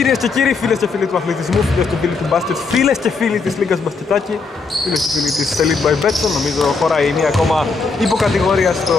κυρίες και κύριοι, φίλες και φίλοι του αθλητισμού, φίλες και φίλοι του μπάσκετ, φίλες και φίλοι της Λίγκας Μπασκετάκη, φίλες και φίλοι της Elite by Betson, νομίζω χωράει μία ακόμα υποκατηγορία στο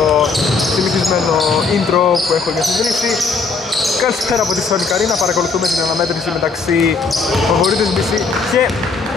συνηθισμένο intro που έχω για συζήτηση. Καλησπέρα από τη Sony Καρίνα, παρακολουθούμε την αναμέτρηση μεταξύ φαβορίτες BC και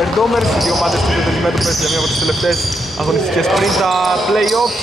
Ερντόμερς, οι δύο ομάδες που είναι αντιμέτωπες για μία από τις τελευταίες αγωνιστικές πριν τα play-offs.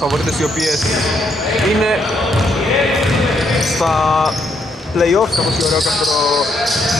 Φαβορίτες οι οποίες είναι στα play-offs, όπως η ωραίο κάστρο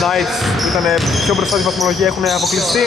Knights που ήταν πιο μπροστά τη βαθμολογία έχουν αποκλειστεί.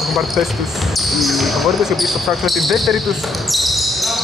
Έχουν πάρει τη θέση τους οι φαβορίτες οι οποίοι θα ψάξουν την δεύτερη τους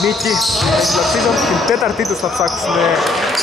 νίκη στην regular season. Την τέταρτη τους θα ψάξουν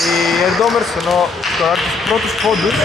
οι Endomers ενώ τώρα τους πρώτους πόντους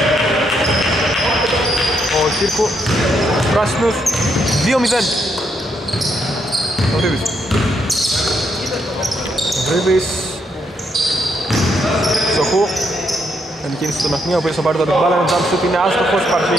ο Κύρκου πράσινους 2-0. Ο Ρίβης. Ο Ρίβης Σοχού Κάνει κίνηση στον Αχμία, ο οποίος θα πάρει την μπάλα, ένα jump shoot είναι άστοχος, υπάρχει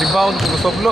rebound του Κωστόπουλο.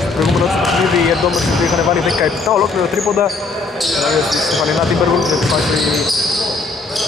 Στο προηγούμενο του παιχνίδι οι Εντόμερς που είχαν βάλει 17 ολόκληρο τρίποντα. Δηλαδή στη Στεφανινά Τίμπεργουλ για τη φάση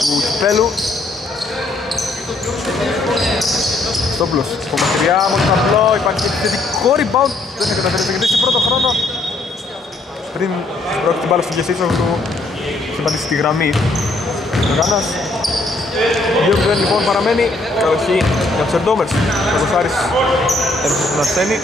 του κυπέλου. Κωστόπουλος, από μακριά, μόνο ταμπλό, υπάρχει επιθετικό rebound, δεν θα καταφέρει να σε πρώτο χρόνο. Πριν πρόκειται την μπάλα στον Κεσίτσο του, είχε πατήσει τη γραμμή. Γάνας. 2-0 λοιπόν παραμένει. Καλοχή για τους Ερντόμερς. Ο Κοσάρης έρχεται στην Αρσένη.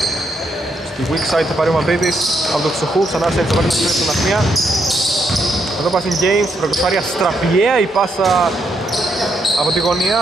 Στη weak side θα πάρει ο Μαυρίδης από το Ξοχού. Ξανά σε θα πάρει στην Αχμία. Εδώ passing games. Προκοσάρια στραπιαία η πάσα από τη γωνία.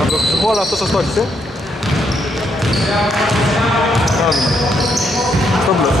Από το Ξοχού αλλά αυτός το στόχισε. Κάνουμε. Στον μπλος.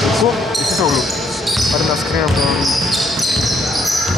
Ξοχού. Ισίσογλου. Πάρει ένα screen από τον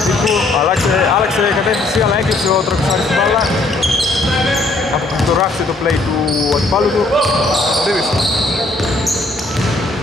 Νίκου, άλλαξε, άλλαξε κατεύθυνση αλλά έκλειψε ο Τροκουσάρης στην μπάλα. Από το ράφησε το play του αντιπάλου του. Ο Ρίβης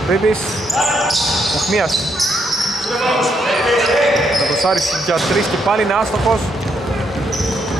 Ρίβης Αχμίας Τροκουσάρης για τρεις και πάλι είναι άστοχος.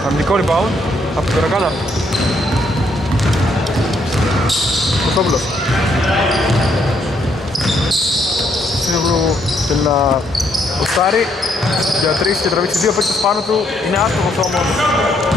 Αμυντικό rebound από τον Ρακάνα. Κωστόπουλος Σίγουρο θέλει να Κοστάρι για τρεις και τραβήξει δύο παίκτες πάνω του. Είναι άστοχος όμως.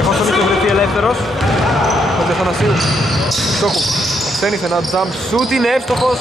Εφόσον είχε βρεθεί ελεύθερος. Ο Διαθανασίου. Στόχου. Ξένησε ένα jump shoot. Είναι εύστοχος.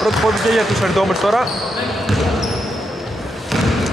Πρώτη πόντη και για τους Ερντόμερς τώρα.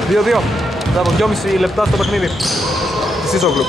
2-2. Μετά από 2,5 λεπτά στο παιχνίδι. Τη Σίζογλου.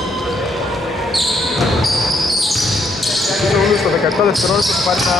Σίζογλου στο 17 δευτερόλεπτο θα πάρει ένα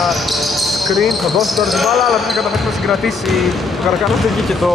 screen. Θα δώσει τώρα την μπάλα αλλά δεν καταφέρει να συγκρατήσει. Ο Καρακάνος δεν βγήκε το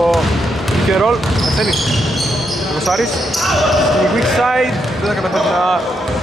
και ρολ, Αθένης. Κοσάρης, στη weak side, δεν θα καταφέρει να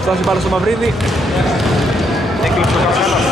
φτάσει μπάλα στο Μαυρίδη. Έκλειψε ο Καρακάνας.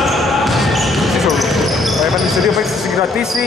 Σίσογλου. Θα έπαιρνε σε δύο παίκτες να συγκρατήσει,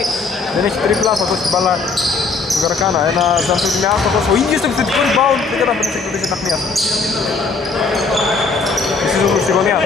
δεν έχει τρίπλα, θα δώσει την μπάλα στον Καρακάνα. Ένα ζαμσούτ είναι άστοχος, ο ίδιος το επιθετικό rebound, δεν καταφέρει να συγκρατήσει την αχμία. Σίσογλου στη γωνία.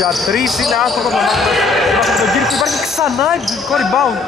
Για τρεις είναι άστοχος να μάθει τον κύριο και υπάρχει ξανά επιθετικό rebound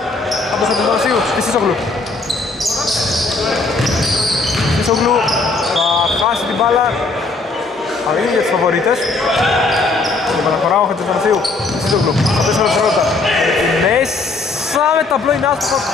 από τον Σαντινασίου στη Σίσογλου. Σόγλου θα χάσει την μπάλα. Αλλά είναι για τις φαβορίτες. Και παραφορά ο Χατζηθανασίου Σόγλου, στα 4 δευτερόλεπτα. Μέσα με ταμπλό είναι άστοχος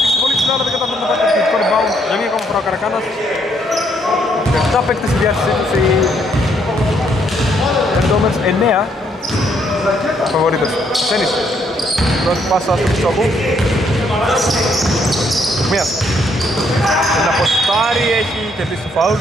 δείξει πολύ ψηλά αλλά δεν καταφέρει να πάρει το κριτικό rebound. Για μία ακόμα φορά ο Καρακάνας. 7 παίκτες στη διάθεσή τους οι Εντόμερς 9 φαβορίτες. Σένις πρώτη πάσα στο Χρυσόχου Μίας Θέλει να ποστάρει, έχει κερδίσει το φάουλ.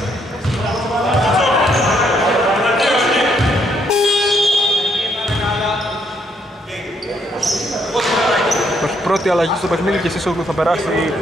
Πρώτη αλλαγή στο παιχνίδι και εσείς θα περάσει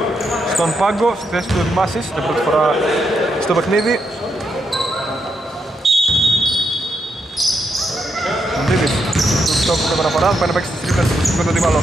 στον πάγκο στη θέση του Δημάσης για πρώτη φορά στο παιχνίδι. Μοντίδης, του στόχου και παραφορά, πάει να παίξει τις τρίτες με τον Δήμαλο.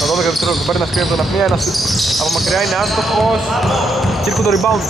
Στα 12 δευτερόλεπτα παίρνει ένα screen από τον Αχμία, ένας από μακριά είναι άστοχος. Κύρκου το rebound.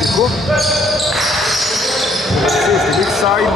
Κύρκου. Στη weak side.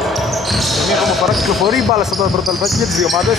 Μια ακόμα φορά κυκλοφορεί η μπάλα στα πρώτα λεπτά και για τις δύο ομάδες.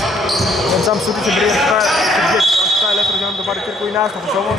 Ένα jump shoot είχε μπρει αυτά ελεύθερο για να το πάρει Κύρκου, είναι άστοχος όμως.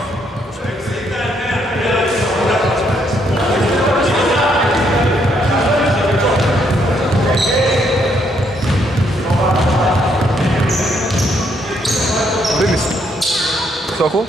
Χρυσόχου.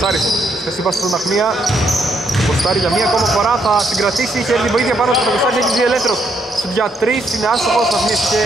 Σάρης, σκασίπα στον Αχμία. Ποστάρει για μία ακόμα φορά, θα συγκρατήσει, έχει την βοήθεια πάνω στο Κωστάρι, έχει βγει ελεύθερος. Σου για τρεις, είναι άστοχος, θα και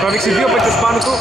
θα δείξει δύο παίκτες πάνω του.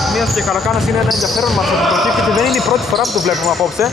Αχμίας και Καρακάνας είναι ένα ενδιαφέρον μας που προκύπτει και δεν είναι η πρώτη φορά που το βλέπουμε απόψε.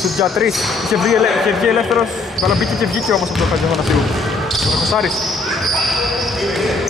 Σου για τρεις, είχε βγει, ελε... είχε βγει ελεύθερος, αλλά μπήκε και βγήκε όμως από το Χατζηγονασίου. Ο Κωστάρης. Ας το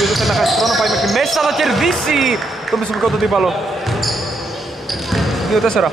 Χριστόφο που δεν θέλει να χάσει χρόνο, πάει μέχρι μέσα, θα κερδίσει το μισοπικό του τύπαλο. 2-4.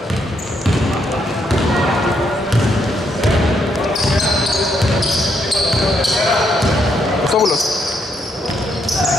Κωστόπουλος.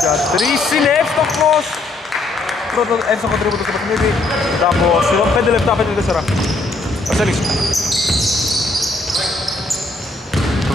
Για τρεις είναι εύστοχος. Πρώτο εύστοχο τρίποντο στο παιχνίδι. Μετά από σχεδόν 5 λεπτά, 5-4. Ασέλης.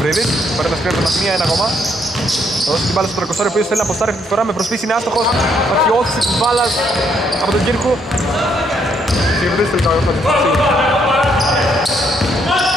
Το Βρύδης, πάρε τα σκρέπτο μία, ένα ακόμα. Θα δώσει την μπάλα στο τρακοσάρι, ο οποίος θέλει να αποστάρει αυτή τη φορά με προσπίση είναι άστοχος. Αρχιώθηση της μπάλας από τον Κύρκου. Συγχρονίζει τελικά ο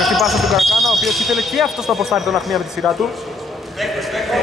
Αυτή πάσα του Καρακάνα, ο οποίος ήθελε και αυτός να αποστάρει τον Αχμία με τη σειρά του.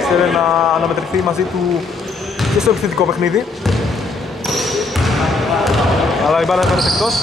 Θέλει να αναμετρηθεί μαζί του και στο επιθετικό παιχνίδι. Αλλά η μπάλα έφερε εκτός.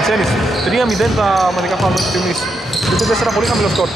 Ασένης, 3-0 τα ομαδικά φάουλ μέχρι στιγμής. Είναι 4 πολύ χαμηλό σκορ.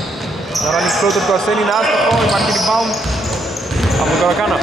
Να ράνει πρώτο του Ασένη, είναι άστοχο, υπάρχει rebound από τον Καρακάνα.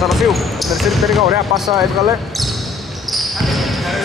Θανασίου, Τερσέρι Τέργα, ωραία πάσα έβγαλε.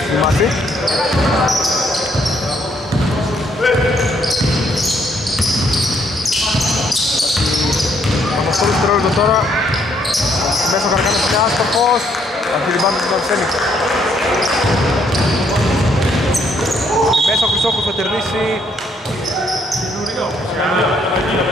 Στη μάση. Αυτό δευτερόλεπτο τώρα. Μέσα ο Καρακάνας είναι άστοχος. Αυτή την πάντα του Αρσένη. Μέσα ο Χρυσόκος θα κερδίσει.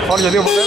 Φάουλ για δύο ποτέ.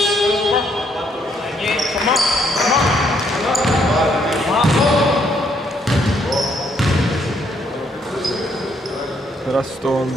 Περάσει στον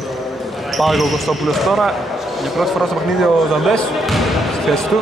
Πάγο Κωστόπουλος τώρα. Για πρώτη φορά στο παιχνίδι ο Ζαμπές στη θέση του.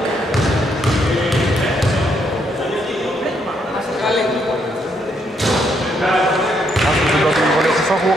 Άσχος την πρώτη βολή ο Χρυσόχου.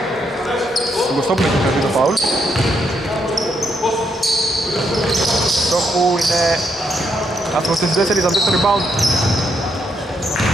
Στον Κωστόπουλο έχει κρατεί το φάουλ. Χρυσόχου είναι άσχος στις 4, Ζαμπές στο rebound.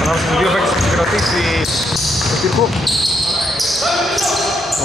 Ανάμεσα στους δύο παίκτες έχει κρατήσει το Κύρκου.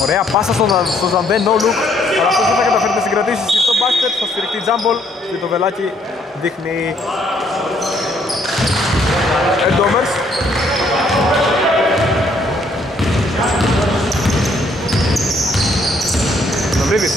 Ωραία πάσα στον, στο Ζαμπέ, no look. Αλλά αυτός δεν θα καταφέρει να συγκρατήσει στο μπάσκετ, θα στηριχτεί τζάμπολ και το βελάκι δείχνει εντόμερς. Ναυρίδης.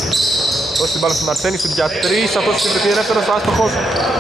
Δώσει την μπάλα στον Αρσένη, σου για τρεις, αυτός έχει βρεθεί ελεύθερος, άστοχος.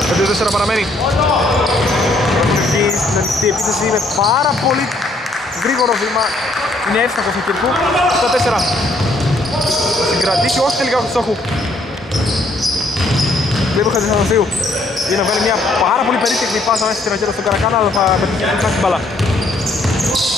5-4 παραμένει. Προσεχή στην αριστερή επίθεση είναι πάρα πολύ γρήγορο βήμα. Είναι εύστοχος ο Κυρκού. Στα 4. Συγκρατήσει όχι τελικά ο Χρυσόχου. Βλέπω Χατζηθανασίου. Είναι να βγάλει μια πάρα πολύ περίπτωση πάσα μέσα στην ρακέτα στον Καρακάνα, αλλά θα πετύχει την μπάλα.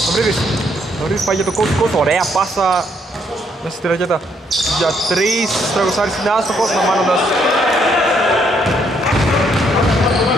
Ο Βρύδης. Ο Βρύδης πάει για το coach coach. Ωραία πάσα μέσα στη ρακέτα. Για τρεις. Τραγωσάρης είναι άστοχος, μάνοντας.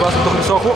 Βάζουμε τον Χρυσόχου.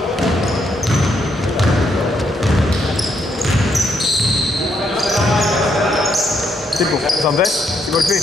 Τύπου, Ζαμβές, στην κορυφή.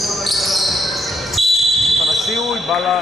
Θανασίου, η μπάλα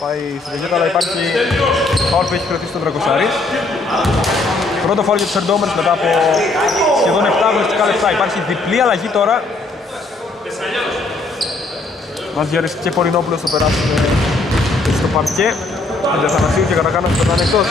πάει στην τεγέτα, αλλά υπάρχει φάουλ που έχει κρατήσει τον Δρακοσάρη. Πρώτο φάουλ για τους Ερντόμερς μετά από σχεδόν 7 αγωνιστικά λεπτά. Υπάρχει διπλή αλλαγή τώρα. Μαζιάρης και Πολυνόπουλος θα περάσουν στο παρκέ. Αντιαθανασίου και Καρακάνος θα περνάνε εκτός.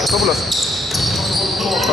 Κωστόπουλος.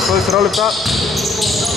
8 δευτερόλεπτα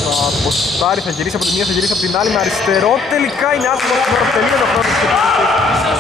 θα αποστάρει, θα γυρίσει από τη μία, θα γυρίσει από την άλλη με αριστερό. Τελικά είναι άσχημο στην ώρα που τελείωνε ο χρόνος της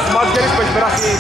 του Μάτζερης που έχει περάσει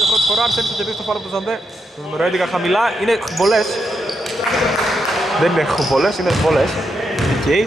για πρώτη φορά. Αρσένης θα κερδίσει το φάρο του Ζαντέ. Το νούμερο 11 χαμηλά. Είναι βολές. Δεν είναι βολές, είναι βολές. Okay.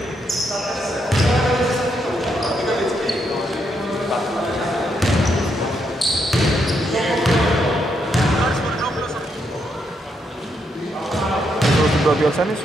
Στην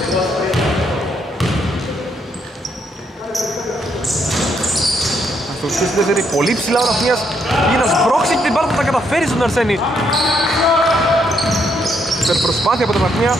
πρώτη ο Αρσένης. στο στη δεύτερη, πολύ ψηλά ο Ναφνίας για να σμπρώξει την μπάλα που θα καταφέρει στον Αρσένη. προσπάθεια από τον Ναφνία,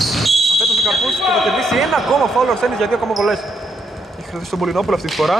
αφέτωσε καρπούς και θα κερδίσει ένα ακόμα φάουλ ο Αρσένης για δύο ακόμα βολές. Έχει κρατήσει τον Πολυνόπουλο αυτή τη φορά.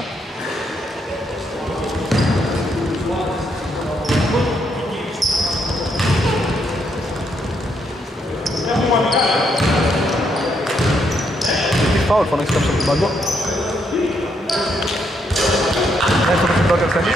Τι φάουλ φωνάξει κάποιος από τον πάγκο. Έστω στην πρώτη ασθενή.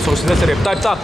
Στο 24, 7-7.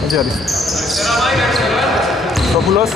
Ματζιάρης. Στόπουλος.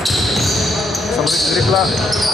Σταματήσει την τρίπλα.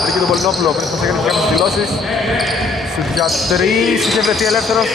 Βρήκε τον Πολυνόπουλο. Πριν θα έκανε κάποιες δηλώσεις. Στους για τρεις. Είχε βρεθεί ελεύθερος.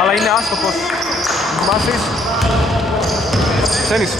Αλλά είναι άστοχος. Μάσης. Ξένης.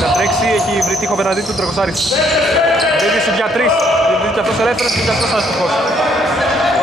Θα τρέξει. Έχει βρει τείχο απέναντί του Τρεκοσάρης. Βρήκε στους για τρεις. Βρήκε και αυτός ελεύθερος και αυτός άστοχος.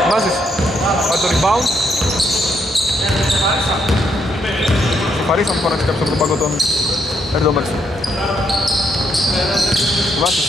Μάσης. Πάει το rebound. Φαρής θα μου φωνάξει κάποιος από τον πάγκο των Ερντόμερς. Βάσης.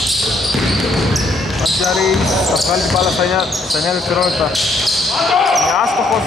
Ματζάρης θα βγάλεις την μπάλα στα 9, στα 9 δευτερόλεπτα. Είναι άστοχος.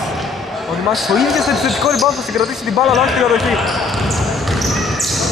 Ο Δημάσης ο ίδιος στο επιθετικό rebound θα συγκρατήσει την μπάλα αλλά όχι την κατοχή.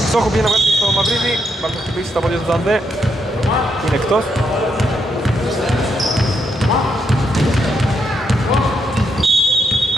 Στόχο πήγε να βγάλει στο Μαυρίδη. Μπάλα θα χτυπήσει στα πόδια του Ζαντέ. Είναι εκτός.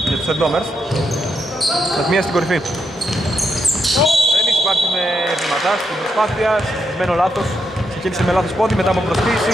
Για τους Ερντόμερς. Ατμία στην κορυφή. Δεν υπάρχει με βήματα στην προσπάθειας, συζητημένο λάθος. Ξεκίνησε με λάθος πόδι, μετά από προσποίηση.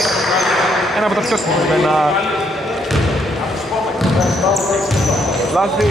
Ένα από τα πιο συνηθισμένα λάθη.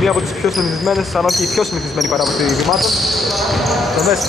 Μία από τις πιο συνηθισμένες, αν όχι η πιο συνηθισμένη παράβαση βημάτων. Το μέσα.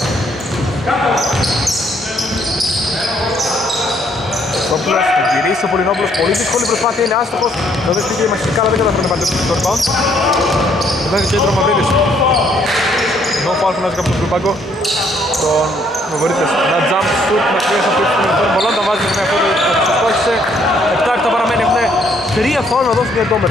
Στόπουλος, θα γυρίσει ο Πολυνόπουλος, πολύ δύσκολη προσπάθεια, είναι άστοχος. Το δεν πήγε μαχητικά, αλλά δεν καταφέρει να πάρει το rebound. Εδώ είναι κέντρο Μαυρίδης. Ενώ ο Φάλ φωνάζει κάποιο στον πάγκο. Τον Μοβορίτες. Ένα jump shoot με κρύες από τους των πολλών. Τα βάζει με αυτό που τους στόχισε. 7-7 παραμένει. Έχουν τρία φάουλ να δώσουν για τον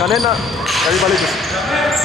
Κανένα. Καλή παλίτης.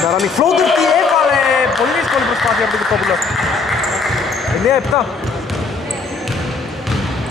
Να ράνει floater τι έβαλε. Πολύ δύσκολη προσπάθεια από τον Κυπόπουλο. 9-7.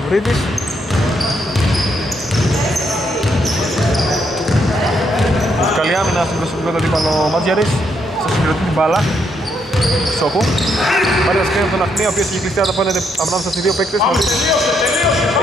Μαυρίδης. Καλή άμυνα στην προσωπικό του αντίπαλο Μάτζιαρης. Θα συγκροτεί την μπάλα. Σόκου. Πάρει τα σκρίνια από τον Αχνία, ο οποίος έχει κλειστεί απέναντι ανάμεσα στις δύο παίκτες. Μαυρίδης.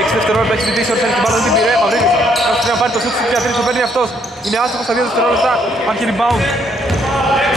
6 δευτερόλεπτα έχει ζητήσει, όρθεν την μπάλα, δεν την πήρε. Μαυρίδης. Κάτσε να πάρει το σούτ στους 3, το παίρνει αυτός. Είναι άστοχος στα 2 δευτερόλεπτα. Άρχει rebound.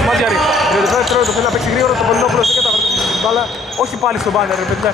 Μάτζιαρη. 32 δευτερόλεπτα θέλει να παίξει γρήγορα. Το Πολυνόπουλος δεν καταφέρει την μπάλα. Όχι πάλι στο μπάνερ, ρε παιδιά.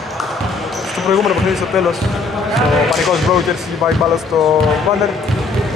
Στο προηγούμενο παιχνίδι στο τέλος. Ο πανικός Brokers έχει πάει μπάλα στο μπάνερ.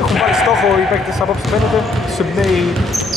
Έχουν βάλει στόχο οι παίκτες απόψε φαίνεται. Τους εμπνέει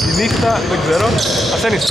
η νύχτα, δεν ξέρω. Ασένης.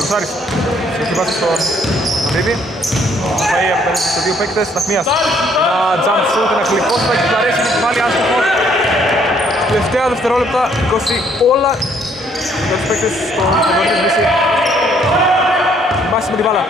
Ρωσάρης. Έχει βάσει στον Μαυρίδη. Πάει απέναντι σε δύο παίκτες. Σταθμίας. Ένα jump shoot, ένα κλικό. Θα έχει παρέσει, έχει βάλει άστοχο. Τελευταία δευτερόλεπτα, 20 όλα για τους παίκτες στον Μαυρίδη Μίση. Βάσει με την μπάλα.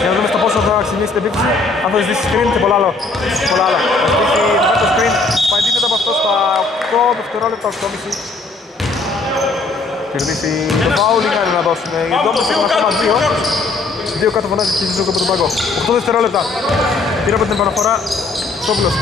Για να δούμε στο πόσο θα ξεκινήσει την επίθεση. Αν θα ζητήσει screen και πολλά άλλο. Πολλά άλλο. Θα ζητήσει να πάρει το screen. Παντήθητα από αυτό στα 8 δευτερόλεπτα, 8,5. Κερδίσει το foul ή κάνει να δώσουν. Οι Ντόμες έχουν ακόμα δύο. Δύο κάτω φωνάζει και ζητούν από τον παγκό. 8 δευτερόλεπτα. Πήρε από την επαναφορά. Σόπουλος.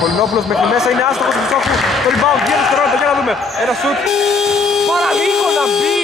Πολυνόπουλος μέχρι μέσα είναι άστοχος του στόχου. Το rebound. 2 δευτερόλεπτα για να δούμε. Ένα shoot. Παραλίγο να μπει.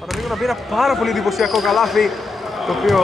Παραλίγο να μπει ένα πάρα πολύ εντυπωσιακό καλάθι το οποίο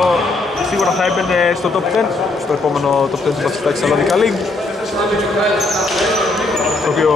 σίγουρα θα έμπαινε στο top 10, στο επόμενο top 10 του Πασιστάκη Σαλονίκα League το οποίο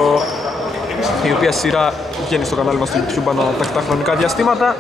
η οποία σειρά βγαίνει στο κανάλι μας στο YouTube ανά τακτά χρονικά διαστήματα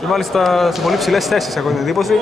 και μάλιστα σε πολύ ψηλές θέσεις έχω την εντύπωση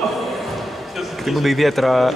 εκτιμούνται ιδιαίτερα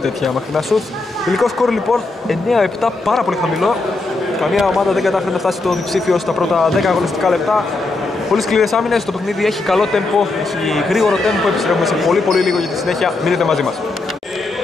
τέτοια μακρινά σουτς Τελικό σκορ λοιπόν 9-7 πάρα πολύ χαμηλό καμία ομάδα δεν κατάφερε να φτάσει το διψήφιο στα πρώτα 10 αγωνιστικά λεπτά Πολύ σκληρές άμυνες. Το παιχνίδι έχει καλό τέμπο, έχει γρήγορο τέμπο. Επιστρέφουμε σε πολύ πολύ λίγο για τη συνέχεια. Μείνετε μαζί μας.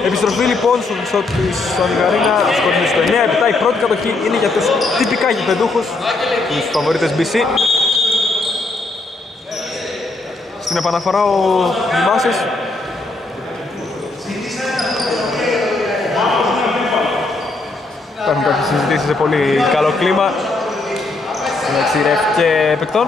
Επιστροφή λοιπόν στο μισό της Ανιγαρίνα. Σκορπίζει στο 9-7. Η πρώτη κατοχή είναι για τους τυπικά γηπεδούχους, τους φαβορίτες BC. Στην επαναφορά ο Δημάσης Υπάρχουν κάποιες συζητήσεις σε πολύ καλό κλίμα μεταξύ ρεφ και παικτών.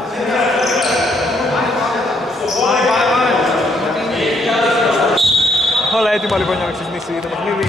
Όλα έτοιμα λοιπόν για να ξεκινήσει το παιχνίδι.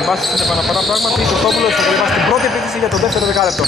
Η βάση στην επαναφορά πράγματι. Ο Στόπουλος θα κατεβάσει την πρώτη επίθεση για το δεύτερο δεκάλεπτο.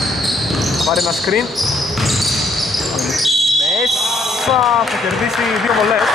Θα πάρει ένα screen. Μέσα θα κερδίσει δύο βολές.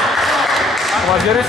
ο Μάζιερης.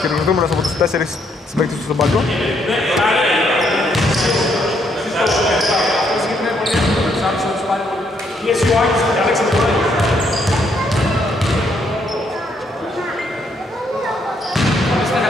Χειρουργούμενος από τους τέσσερις συμπαίκτες του στον πάγκο.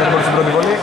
Εύκολη στην πρώτη βολή.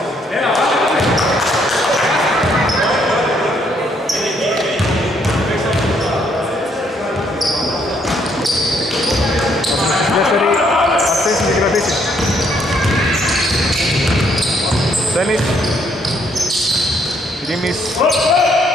Στη δεύτερη αυτές είναι κρατήσει. Τένις. Κυρίμης.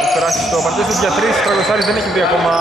Έχει περάσει στο παρτές του για τρεις. Τραγωσάρης δεν έχει δει ακόμα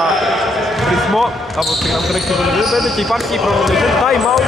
ρυθμό από τη γραμμή τρέξη του 5 και υπάρχει χρονολογικό time out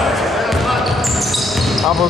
από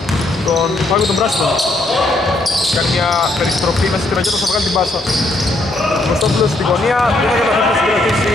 τον πάγκο των πράσινων. Κάνει μια περιστροφή μέσα στην ρακέτα, θα βγάλει την πάσα. Ο Κωστόπουλος στην γωνία, δεν θα καταφέρει να συγκρατήσει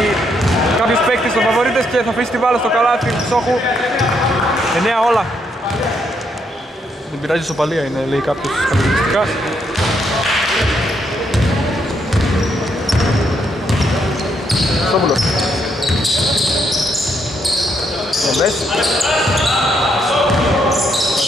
κάποιος παίκτης των φαβορίτες και θα αφήσει την μπάλα στο καλάθι του Σόχου. 9 όλα. Δεν πειράζει η σοπαλία είναι, λέει κάποιος χαρακτηριστικά. Κωστόπουλος. Μοντές.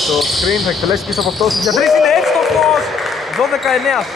Το screen θα εκτελέσει πίσω από αυτός. Για τρεις είναι έξτοχος! 12-9.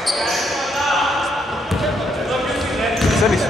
Σένις.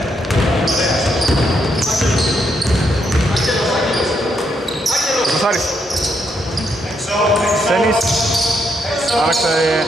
Κοσάρης. Σένις. Άραξε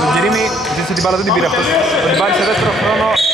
τον Κυρίμη. Ζήτησε την μπάλα, δεν την πήρε αυτός. Θα την πάρει σε δεύτερο χρόνο από τον Ζελενίτσα.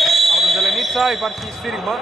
Υπάρχει σφύριγμα.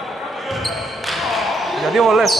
Για δύο βολές.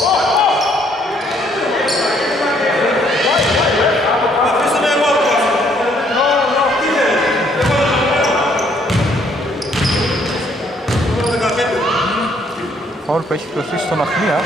Φαουλ που έχει δοθεί στον Αχμία.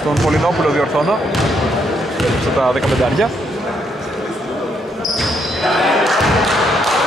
Στον Πολυνόπουλο διορθώνω. Στα 15 άρια.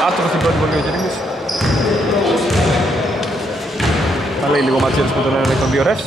Άστοχος στην πρώτη βολή ο Κυρίμης. Θα λέει λίγο ματσιέτης με τον ένα των δύο refs.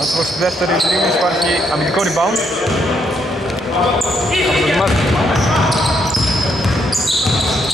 Άστοχο στη δεύτερη ο Κυρίμης υπάρχει αμυντικό rebound. Από τον Δημάκη.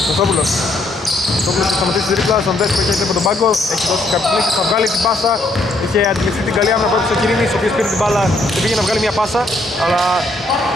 Κωστόπουλος. Κωστόπουλος θα σταματήσει τη τρίπλα, στον Δέσπο έχει από τον πάγκο, έχει δώσει κάποιες λύσεις, θα βγάλει την πάσα, είχε αντιληφθεί την καλή άμυνα που έπαιξε ο Κυρίμης, ο οποίος πήρε την μπάλα και πήγε να βγάλει μια πάσα, αλλά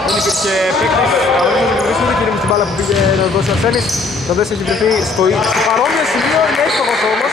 δεν υπήρχε παίκτης, αλλά δεν είχε βρει ούτε Κυρίμης την μπάλα που πήγε να δώσει ο Αρσένης, τον Δέσπο έχει βρεθεί στο, στο παρόμοιο σημείο, είναι έστοχος όμως,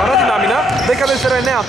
παρά την άμυνα, 10-4-9.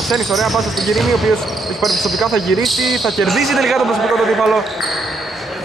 Ο Σένης, ωραία πάσα στον Κυρίμη, ο οποίος έχει πάρει προσωπικά, θα γυρίσει, θα κερδίσει τελικά τον προσωπικό του αντίπαλο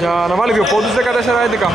για να βάλει δύο πόντους, 14-11.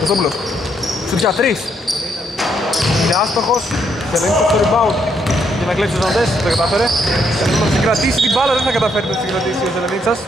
Κωστόπουλος. Σουτ για τρεις. Είναι άστοχος και δεν είναι στο rebound για να κλέψει ο Ζαντές, δεν κατάφερε. Θα συγκρατήσει την μπάλα, δεν θα καταφέρει να συγκρατήσει ο Ζελενίτσας.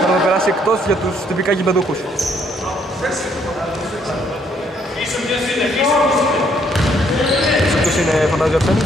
Θα τον περάσει εκτός για τους τυπικά γηπεδούχους. Ποιος είναι φαντάζει ο Αρσένης.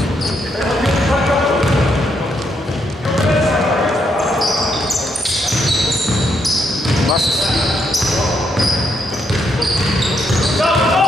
Βάσης.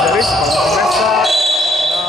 Ζερής, παραδείγμα μέσα. Ένα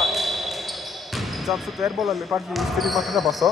jump shoot airball, αλλά υπάρχει στήριγμα πριν από αυτό.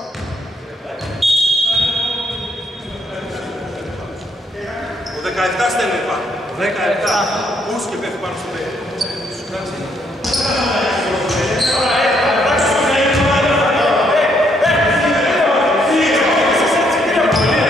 Ο 17 στέλνει πάνω. 17. Πούς και πέφτει πάνω στο παιδί.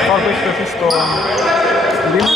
Φάουλ που έχει φερθεί στο... στη λίμνη.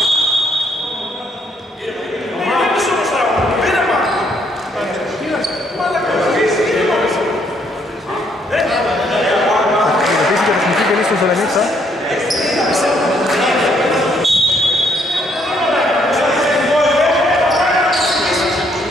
Ειδοποίηση για τεχνική κελή στο Ζελενίτσα.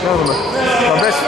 Να δούμε. Θα βρέσει.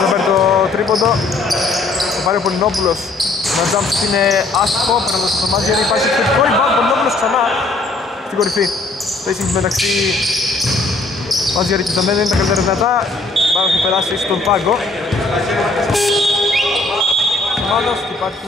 Δεν παίρνει το τρίποντο. Θα πάρει ο Πολυνόπουλος. Ένα jump shoot είναι άσχο, παίρνοντας το Μάτζιερ. Υπάρχει επιθετικό rebound, Πολυνόπουλος ξανά στην κορυφή. Spacing μεταξύ Μάτζιερ και Ζαμέν δεν είναι τα καλύτερα δυνατά. Πάρα θα περάσει στον πάγκο. Μάνος και υπάρχει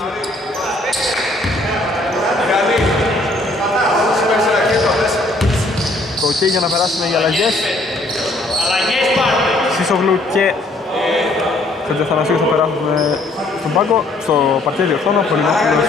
το ok για να περάσουν οι αλλαγές. Σίσογλου και Φέντζε Αθανασίου θα περάσουν ε, στον πάγκο, στο παρκέ διορθώνω, Πολυνόπουλος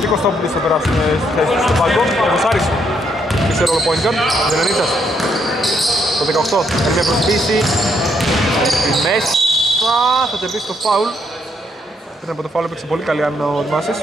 και Κωστόπουλος θα περάσουν ε, στη θέση του στον πάγκο. Ο Βοσάρης, και σε ρόλο point guard, Δενενίτσας. Το 18 κάνει μια προσποίηση. Στη μέση θα τερδίσει το φάουλ. Πριν από το φάουλ έπαιξε πολύ καλή άμυνα ο Δημάσης.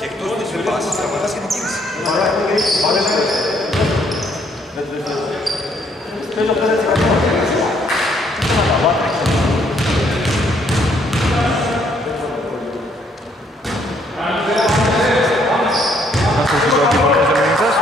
Και εκτός της βάσης σταματάς και την κίνηση. Να σου πει το αντίπαλο της Ελενίτσας.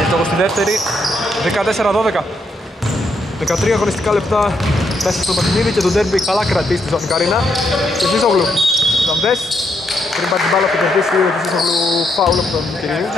Έφταγω στη δεύτερη, 14-12. 13 αγωνιστικά λεπτά μέσα στο παιχνίδι και το ντέρμπι καλά κρατήσει τη Ζωνή Καρίνα. Και Ζήσογλου, Ζαμπτές, πριν πάρει την μπάλα που κερδίσει ο Ζήσογλου φάουλ από τον Κυρίου.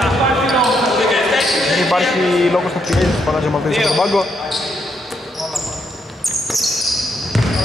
Δεν υπάρχει λόγος να πηγαίνει στον Πανάγιο Μαυρίδης από τον πάγκο.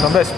Ζαμπτές.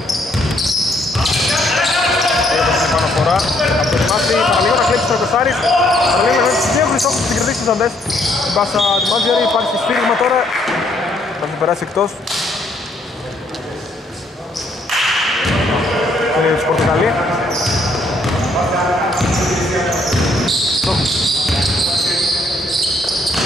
Έδωσε την επαναφορά από τον Μάτι, παραλίγο να κλέψει το Κοσάρης. Παραλίγο να κλέψει τους δύο χρυσόχους που την κερδίσει ο Ζαμπτές. Την πάσα του Μάτζερη, υπάρχει σφύριγμα τώρα. Θα την περάσει εκτός. Είναι τους Πορτοκαλί.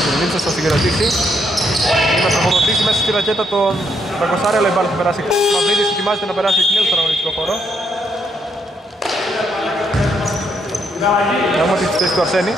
Ο Νίτσος θα συγκρατήσει. Είναι να τροφοδοτήσει μέσα στη ρακέτα τον Παγκοσάρη, αλλά η μπάλα θα περάσει εκτός. Ο Μαυρίδης ετοιμάζεται να περάσει εκ νέου στον αγωνιστικό χώρο. Να δούμε τη θέση του Αρσένη.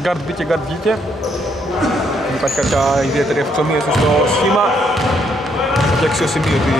Γκάρτ μπήκε, γκάρτ βγήκε. Δεν υπάρχει κάποια ιδιαίτερη αυτομίωση στο σχήμα. Κάποια αξιοσημείωτη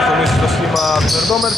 αυτομίωση στο σχήμα των Ερντόμερ.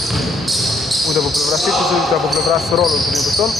Ούτε από πλευράς σύγκρουση, ούτε από πλευράς ρόλων των δύο παιχτών.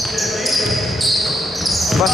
Μας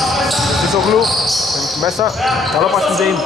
Τσίσογλου, μέσα. Καλό πας στην Τζέιν.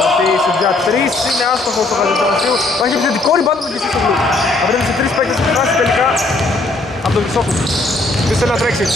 Αυτή η σουδιά 3 είναι άστοχο στο Χατζητανασίου. Υπάρχει επιθετικό ριμπάντο με τη Τσίσογλου. Απέναντι σε 3 παίκτες που χάσει τελικά από τον Τσίσογλου. Ποιος θέλει να τρέξει.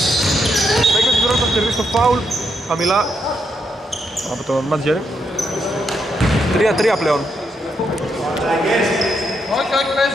Παίκτες που θέλει να κερδίσει το φάουλ. Χαμηλά από τον Μάτζερ. 3-3 πλέον. Όχι, όχι, πες.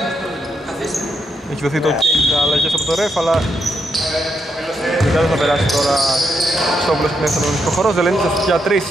Έχει δοθεί το OK για αλλαγές από το ρεφ, αλλά δεν θα περάσει τώρα στο όπλος που είναι στον αγωνιστικό χώρο. Ζελενίτας για 3.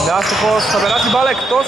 Είναι άστοχος, θα περάσει η μπάλα εκτός.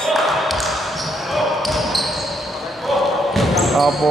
Από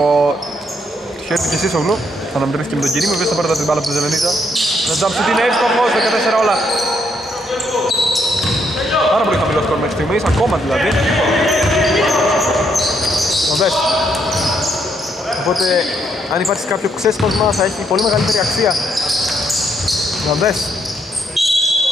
το χέρι του και Σίσογλου. Θα αναμετρήσει και με τον Κυρίμο, βέβαια θα πάρει την μπάλα από τον Ζελενίτσα. Να jump shoot είναι εύστοχος, 14 όλα. Πάρα πολύ χαμηλός σκορ μέχρι στιγμής, ακόμα δηλαδή. Να δες. Οπότε αν υπάρξει κάποιο ξέσπασμα θα έχει πολύ μεγαλύτερη αξία. Να δες.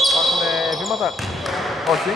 Υπάρχουν ε, βήματα; Όχι.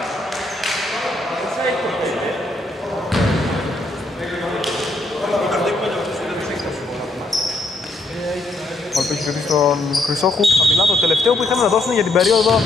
Ο που έχει κερδίσει τον Χρυσόχου χαμηλά το τελευταίο που είχαμε να δώσουμε για την περίοδο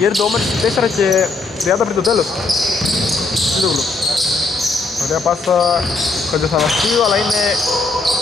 η Air Domers 4 και 30 πριν το τέλος. Σίδογλου. Ωραία πάσα του Χατζεθανασίου, αλλά είναι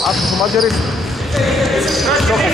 άσχος ο Μάτζερης. Στόχο.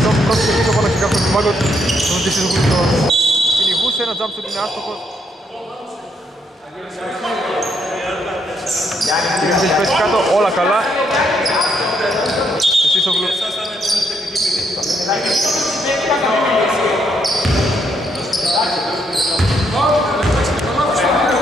Στόχο πρώτος και πίσω πάνω και κάποιος του Μάγκο. Τον τη Σίδογλου τον κυνηγούσε, ένα jump shoot είναι άστοχος. Κυρίως έχει πέσει κάτω, όλα καλά. Και Σίσογλου.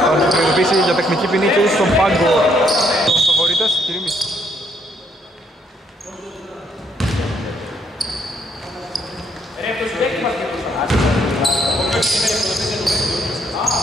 Θα την προειδοποιήσει για τεχνική ποινή και στον πάγκο των φαβορίτες. Κυρίμης.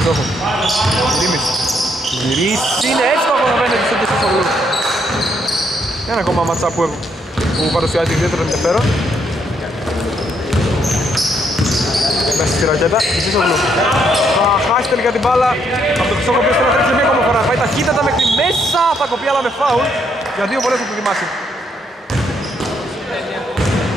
Στόχο. Κυρίμης. Γυρίσει, είναι εύστοχο να βαίνει στο κεσί στο γλου. Ένα ακόμα ματσά που, που παρουσιάζει ιδιαίτερο ενδιαφέρον. Μέσα στη ρακέτα, Χρυσόγλου. Θα χάσει τελικά την μπάλα από τον Χρυσόγλου που θέλει να τρέξει μία ακόμα φορά. Πάει ταχύτατα μέχρι μέσα, θα κοπεί αλλά με φάουλ για δύο βολές που του δημάσει.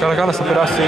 Καρακάνας θα περάσει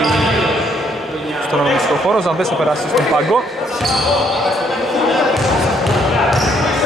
στον αγωνιστικό χώρο, Ζαμπές θα περάσει στον πάγκο.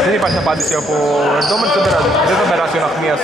Δεν υπάρχει απάντηση από Ερντόμερ, δεν, περάσει. δεν θα περάσει ο Ναχμίας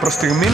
προς στιγμή.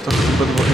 Αυτό είναι το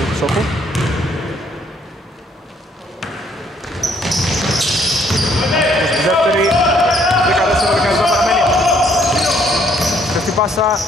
πάσα.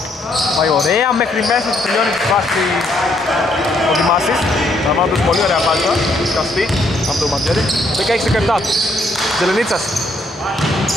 Πάει ωραία μέχρι μέσα και τελειώνει τη φάση ο Δημάσης. Λαμβάνοντας πολύ ωραία πάσα. Σκαστή από το Ματζέρι. 16-17. Τζελενίτσας.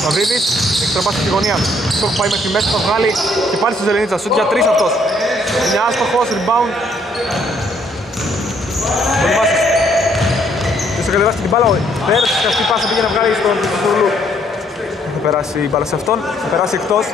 Μαυρίδης, εξτραπάσει στη γωνία. Στο πάει μέχρι μέσα, θα βγάλει και πάλι στη Ζελενίτσα. Σουτ για τρεις αυτός. Είναι άστοχος, rebound. Ο Δημάσης. Και στο κατεβάσει την μπάλα, ο Πέρας, σκαστή πάσα πήγε να βγάλει στον Τουρλού. Θα περάσει η μπάλα σε αυτόν, θα περάσει εκτός.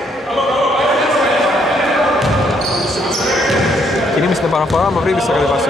Κινήμη στην επαναφορά, Μαυρίδης θα κατεβάσει.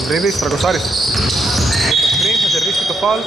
Μαυρίδης, Τραγκοσάρης. Το screen, θα κερδίσει το foul.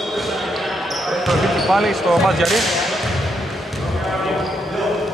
Θα βγει πάλι στο Μάτζιαρι.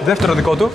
Δεύτερο δικό του.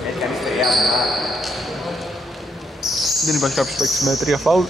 Δεν υπάρχει κάποιος παίκτης με τρία foul.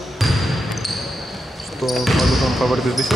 Στο φάουλ των φαβορή της Δύσης.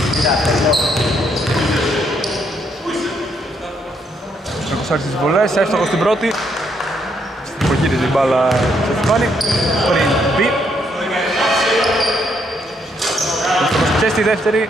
Τραγκοσάρης στις βολές, εύστοχος στην πρώτη. Στην υποχείριζε την μπάλα στο Στεφάνι. Πριν μπει. Και στη δεύτερη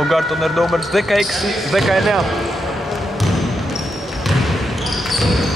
ο γκάρ των Ερντόμερς 16-19.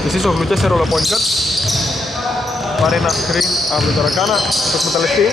Εσείς ο Γλουκές ρόλο point guard. Πάρει ένα screen από τον Ταρακάνα, θα το εκμεταλλευτεί.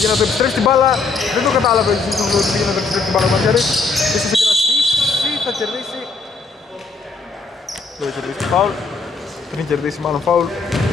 Για να το επιστρέψει την μπάλα, δεν το κατάλαβε εσείς ο Γλουκές για να το επιστρέψει την μπάλα ο Ματιάρης. Ίσως θα κρατήσει, θα κερδίσει. Δεν θα κερδίσει φάουλ. Πριν κερδίσει μάλλον φάουλ,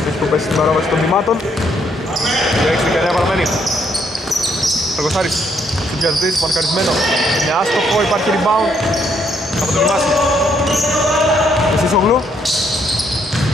έχει που πέσει στην παράβαση των βημάτων. 16-19 παραμένει. Τραγκοσάρης συγκρατητής, μαρκαρισμένο. Είναι άστοχο, υπάρχει rebound από τον Δημάση. Εσείς ο Γλου.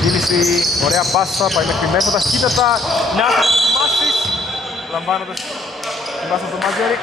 Κίνηση, ωραία πάσα, πάει μέχρι μέσα, τα σκήτατα. Είναι άστοχο ο Δημάσης. Λαμβάνοντας την πάσα από τον Μάτζερη.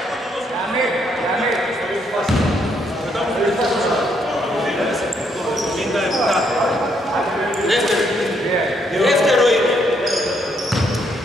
Δεύτερο είναι.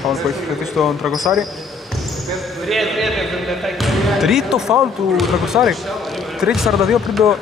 Φάουλ που έχει κρατήσει τον Τραγκοσάρη. Τρίτο φάουλ του Τραγκοσάρη. Τρίτη 42 πριν το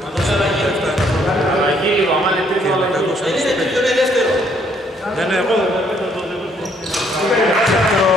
Ναι, ναι, εγώ. δεύτερο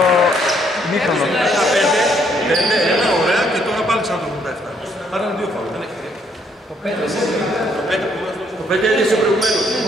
μήχρονο. Τα πέντε, πέντε, ένα, ωραία και τώρα πάλι σαν το 87. Άρα είναι δύο φάουλ. δεν έχει τρία. Το πέντε, το πέντε έδιωσε προηγουμένως.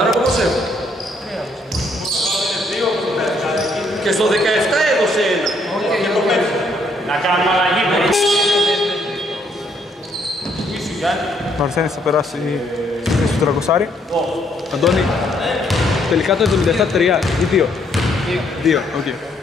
Άρα πώς έχω. Και στο 17 έδωσε ένα. Και το πέντε. Μαρσένης θα περάσει στη θέση του Τραγκοσάρη. Αντώνη, τελικά το 77-3 ή 2. 2, οκ.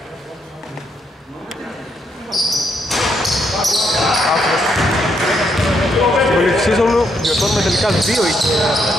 Στην πολύ Σίζολου, διορθώνουμε τελικά 2 είχε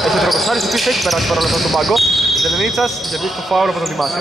έχει ο Τραγκοσάρης, ο οποίος έχει περάσει παρόλα αυτά στον πάγκο. Τελενίτσας, κερδίζει το φάουλ από τον Δημάση.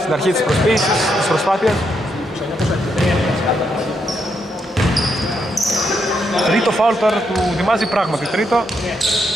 Στην αρχή της προσποίησης, της προσπάθειας. Τρίτο φάουλ τώρα του Δημάζη πράγματι. Τρίτο.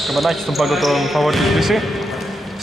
Καμπανάκι στον πάγκο τον φαβόρη της Δύσης.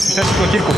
Στη θέση του Κύρκου.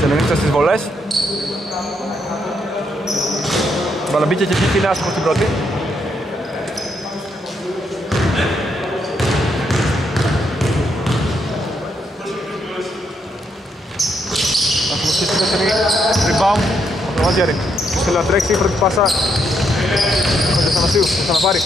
Τελενίτσα στις βολές. Μπαλαμπίκια και εκεί είναι άστοχο στην πρώτη. Αστοχος στη δεύτερη. Rebound. Από τον Μάτζιαρη. Ποιος θέλει να τρέξει. Πρώτη πάσα. Ο Θανασίου. Θα ξαναπάρει.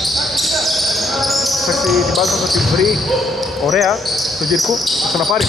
Ψάξει την μπάλα θα την βρει. Ωραία. Στον Κύρκου. Θα ξαναπάρει.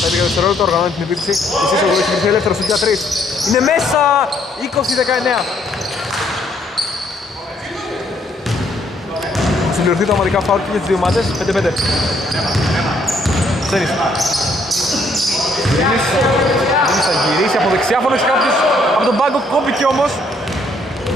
Θα έλεγε δευτερόλεπτο. Οργανώνει την επίθεση. Εσείς ο έχει βρεθεί ελεύθερος στο 3. Είναι μέσα. 20-19. Συμπληρωθεί το ομαδικά φάουλ και για τις δύο ομάδες. 5-5. Ξένης. Δίνεις. Δίνεις θα γυρίσει από δεξιά. Φώναξε κάποιος από τον πάγκο. Κόπηκε όμως.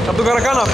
Από τον Καρακάνα.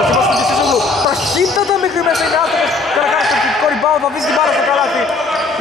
Έτσι μας τον Κισίσογλου. Ταχύτατα μέχρι μέσα είναι άστοχος. Καρακάνας στο επιθετικό rebound. Θα βρίσκει την μπάλα στο καλάθι.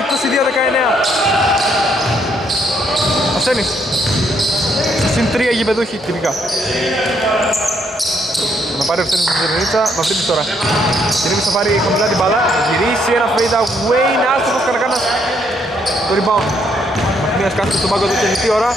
22-19. Ασένης. Συν 3 γηπεδούχοι τυπικά. Να πάρει ο Αρσένης στην Ζερνίτσα, Μαυρίδης τώρα. Κυρίμης θα πάρει χαμηλά την μπάλα, θα γυρίσει ένα fade away, είναι άστοχος Καρακάνας. Το rebound. Μαθηνίας κάθεται στον πάγκο εδώ και αρκετή ώρα.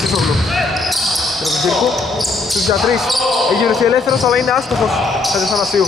Σίσογλου. Τώρα τον Κύρκου. Στους για τρεις. Έχει βρεθεί ελεύθερος, αλλά είναι άστοχος. Θα Θανασίου.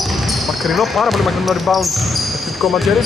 Μακρινό, πάρα πολύ μακρινό rebound. Ευθυντικό ματζέρι.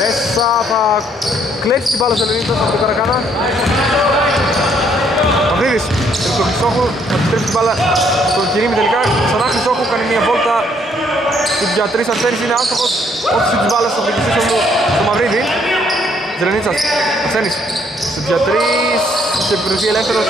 Μέσα θα κλέψει την μπάλα στο Λενίτας από τον Καρακάνα. Τρίπτο Χρυσόχου, θα επιστρέψει την μπάλα στον Κυρίμη τελικά. Ξανά Χρυσόχου κάνει μια βόλτα στην για τρεις Αρσένης είναι άστοχος. Όφησε την μπάλα στον Χρυσόχου του στο Μαυρίδη. Ζελενίτσας, Αρσένης. Στην για τρεις, σε περιοχή ελεύθερος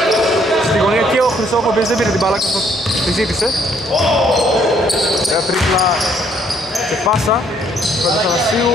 στη γωνία και ο Χρυσόχου ο οποίος δεν πήρε την μπάλα καθώς τη ζήτησε. Ωραία τρίπλα και πάσα. Του Θανασίου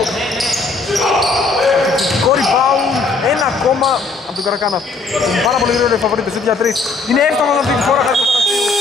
Επιθετικό rebound, ένα ακόμα από τον Καρακάνα. Είναι πάρα πολύ γρήγορο οι φαβορίτες, για τρεις. Είναι εύστοχος αυτή τη φορά χάρη του Θανασίου.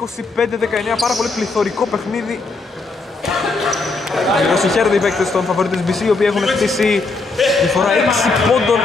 25-19, πάρα πολύ πληθωρικό παιχνίδι. Λίγο συγχαίρονται οι παίκτες των φαβορίτες BC, οι οποίοι έχουν χτίσει τη φορά 6 πόντων,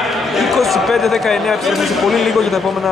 25-19, επιστρέφουν σε πολύ λίγο για τα επόμενα,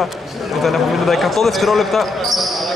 για τα επόμενα 100 δευτερόλεπτα.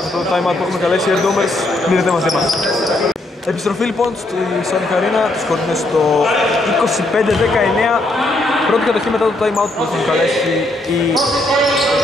Με το time out που έχουμε καλέσει οι Airdomers, μείνετε μαζί μας. Επιστροφή λοιπόν στη Sonic Arena, τους κόρνες στο 25-19. Πρώτη κατοχή μετά το time out που έχουν καλέσει οι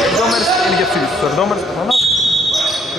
Airdomers, είναι και ψήφις τους Airdomers προφανώς.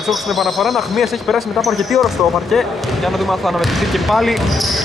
Χριστόφος στην επαναφορά, Ναχμίας έχει περάσει μετά από αρκετή ώρα στο παρκέ για να δούμε αν θα αναμετρηθεί και πάλι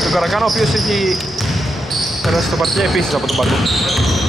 τον Καρακάνα, ο οποίος έχει περάσει στο παρκέ επίσης από τον Παγκό.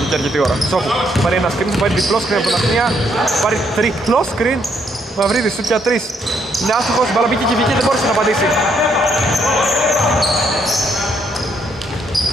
Και αρκετή ώρα. Σόχου, θα πάρει ένα screen, θα πάρει διπλό screen από τον Ναχμία, θα πάρει τριπλό screen, Μαυρίδης, σου για τρεις. Είναι άστοχος, η μπάλα μπήκε και βγήκε, δεν μπόρεσε να απαντήσει.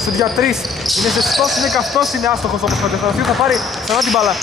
Σουτ για τρεις. Είναι ζεστός, είναι καυτός, είναι άστοχος όμως. Ο Τεθανασίου θα πάρει ξανά την μπάλα.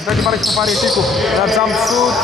Μετά την μπάλα και θα πάρει η Τίκου. Ένα jump shoot.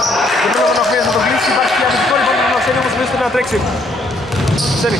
Δεν πρέπει να χρειάζεται να τον κλείσει. Υπάρχει και αμυντικό λοιπόν ο Σένι όμως μέσα να τρέξει. Σένι.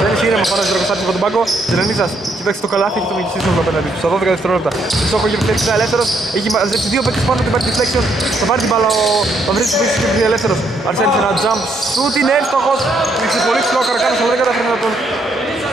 Σένι είναι με πάνω στο Ροκοσάτη από τον πάγκο. Ζερενίζας. Κοίταξε το καλάθι και το μεγιστή στο απέναντι του. Στα 12 δευτερόλεπτα. Σόκο γύρω φτιάξει ελεύθερος. Έχει μαζέψει δύο παίκτες πάνω την πάρει τη flexion. Θα πάρει την μπάλα ο Μαυρίδης που έχει και ελεύθερος. Αρσένης ένα jump shoot. Είναι εύστοχος. Είναι πολύ ψηλό ο Καρακάνος αλλά δεν καταφέρει να τον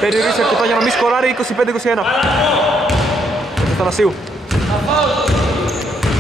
περιορίσει αρκετά για να μην σκοράρει 25-21. Ο Θανασίου.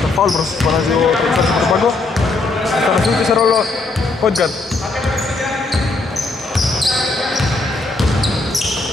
Το φάουλ προς του φανάζει ο Τρεξάτης από τον πάγκο. Ο Θανασίου και σε ρόλο point guard.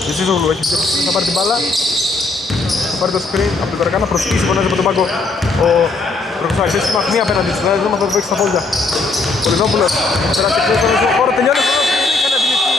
Η Σίζογλου έχει θα πάρει την μπάλα. Θα πάρει το screen από τον Καρακάνα, προσχύσει φωνάζει από τον πάγκο ο Προκοσάκης. Έχει μαχμία απέναντι του, δηλαδή δεν θα το παίξει στα πόδια. Πολυνόπουλος, έχει περάσει εκτός στον χώρο, τελειώνει ο χρόνος, δεν είχε αντιληφθεί,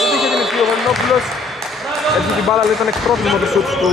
δεν είχε αντιληφθεί ο Πολυνόπουλος. Έτσι την μπάλα, αλλά ήταν εκπρόθυμο το σουτ του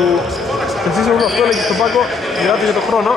Σίζογλου, αυτό έλεγε στον πάγκο, μοιράται για τον χρόνο.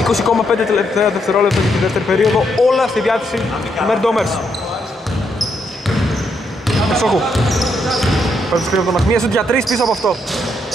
20,5 τελευταία δευτερόλεπτα για τη δεύτερη περίοδο, όλα στη διάθεση του Merdomers. Σόκου. Παίρνει σκρίνο από τον Αχμία, σουτ για τρεις πίσω από αυτό.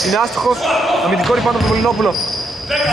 Είναι άστοχος, αμυντικό ρηπάνω από τον Μολυνόπουλο.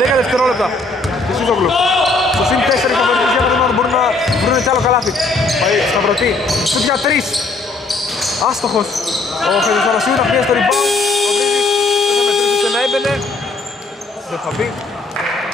10 δευτερόλεπτα. Και Σίζογλου. Στο συν 4 οι φαβορίτες για να δούμε αν μπορούν να βρουν κι άλλο καλάθι. Πάει σταυρωτή. Σουτ για τρεις. Άστοχος. Ο Χαϊδοθανασίου να χρειάζεται το rebound. Ο Βρύδης δεν θα μετρήσει και να έμπαινε. Δεν θα μπει.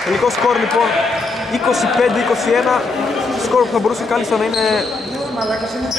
Τελικό σκορ λοιπόν 25-21. Σκορ που θα μπορούσε κάλλιστα να είναι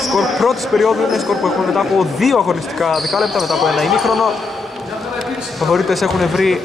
σκορ πρώτης περίοδου. Είναι σκορ που έχουμε μετά από δύο αγωνιστικά δεκάλεπτα, μετά από ένα ημίχρονο. Οι φαβορίτες έχουν βρει,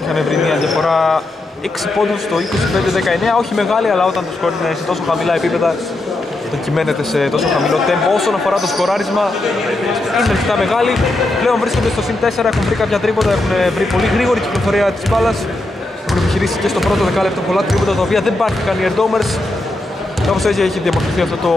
είχαν βρει μια διαφορά 6 πόντους στο 25-19. Όχι μεγάλη, αλλά όταν το σκορ είναι σε τόσο χαμηλά επίπεδα το κυμαίνεται σε τόσο χαμηλό τέμπο. Όσον αφορά το σκοράρισμα, είναι αρκετά μεγάλη. Πλέον βρίσκονται στο συν 4, έχουν βρει κάποια τρίποτα, έχουν βρει πολύ γρήγορη κυκλοφορία της μπάλας. Έχουν επιχειρήσει και στο πρώτο δεκάλεπτο πολλά τρίποτα τα οποία δεν πάρθηκαν οι Airdomers. Όπως έτσι έχει διαμορφωθεί αυτό το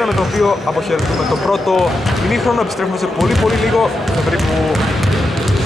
25-21 με το οποίο αποχαιρετούμε το πρώτο ημίχρονο. Επιστρέφουμε σε πολύ πολύ λίγο, σε περίπου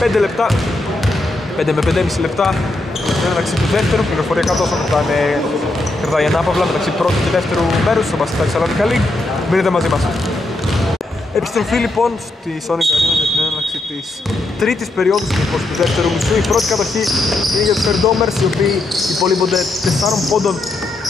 5 λεπτά, 5 με 5,5 λεπτά. Μεταξύ του δεύτερου, πληροφορία κάτω όσο θα είναι κρατάει ανάπαυλα μεταξύ πρώτου και δεύτερου μέρους στο Μπασκετάκι Σαλονικά League. Μείνετε μαζί μας. Επιστροφή λοιπόν στη Sonic Arena για την έναρξη της τρίτης περίοδου του 22ου μισού. Η πρώτη κατοχή είναι για τους Airdomers οι οποίοι υπολείπονται 4 πόντων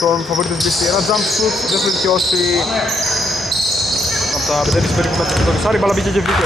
των φαβορίτων BC. Ένα jump shoot δεν θα δικαιώσει από τα 5 περίπου μέτρα του Τονισάρη. Μπαλά μπήκε και βγήκε.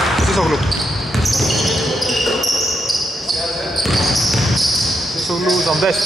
Σίσογλου. Σίσογλου, Ζαντές.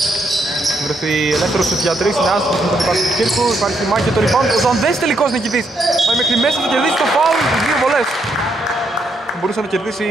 Βρεθεί ελεύθερος σου για τρεις, είναι άστοχος με τον υπάρχει του Κύρκου, υπάρχει μάχη και το rebound. Ο Ζαντές τελικός νικητής. Πάει μέχρι μέσα, θα κερδίσει το foul, τις δύο βολές. Μπορούσε να κερδίσει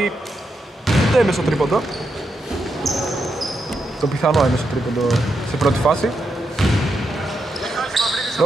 ούτε έμεσο τρίποντο. Το πιθανό έμεσο τρίποντο σε πρώτη φάση.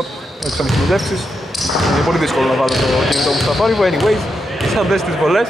Οπ, έξω με συνοδεύσεις. Είναι πολύ δύσκολο να βάλω το κινητό μου στα θόρυβο. Anyways, σαν δες τις βολές.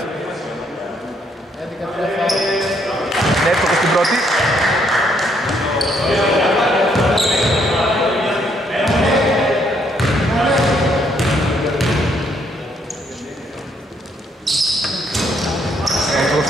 Είναι εύκολο στην πρώτη.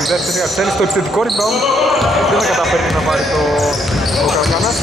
στη δεύτερη. επίθεση Αρσένης στο επιθετικό rebound. Δεν θα καταφέρει να πάρει το, ο Καρακάνας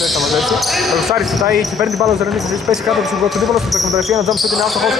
δεν θα μαζέψει. Ο Ρουσάρης κοιτάει και παίρνει την μπάλα ο Ζερενής θα πέσει κάτω από το συμβολό του δίπολος θα εκμεταλλευτεί ένα jump shot είναι άστοχος.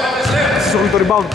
Συσσογλεί το rebound.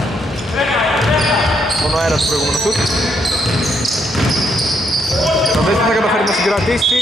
Μόνο αέρας το προηγούμενο shoot ο Δέσπι θα καταφέρει να συγκρατήσει.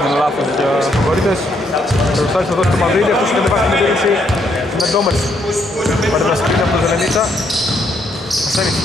Είναι λάθος για φαβορίτες. Ο Ρουστάρης θα δώσει το Μαδρίδη, αυτός είναι βάση την επίρρηση με Ντόμερς. Πάρει τα σκρίνια από τον Ζελενίτσα. Ασένης.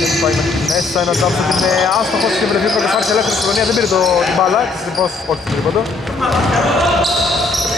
Δεν πάει μέσα, ένα τζάμπς ότι είναι άστοχος και βρεθεί ο Κοντοσάρης ελεύθερη στη γωνία, δεν πήρε το, την μπάλα, της λοιπόν όχι το τρίποντο.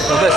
Το δες.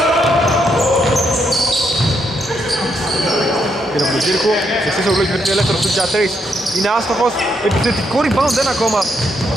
Πήρε από τον Κύρκου, και εσείς ο Γλου έχει βρεθεί ελεύθερος του για τρεις. Είναι άστοχος, επιθετικό rebound δεν ακόμα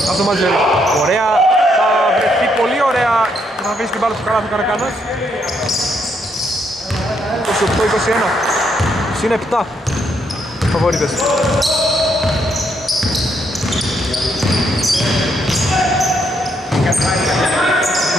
από το Μάτζερ. Ωραία, θα βρεθεί πολύ ωραία και θα αφήσει την μπάλα στο καλάθι ο Καρακάνας. 28-21. Συν 7. Φαβορίτες.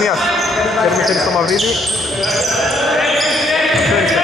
Μίας. Παίρνει χέρι στο Μαυρίδι. Φέρνει στο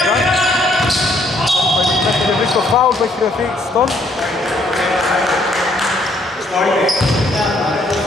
Μέσα και βρει το φάουλ που έχει χρεωθεί στον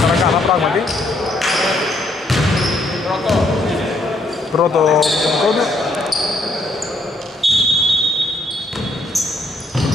Καρακάνα πράγματι. Πρώτο μουσικό του.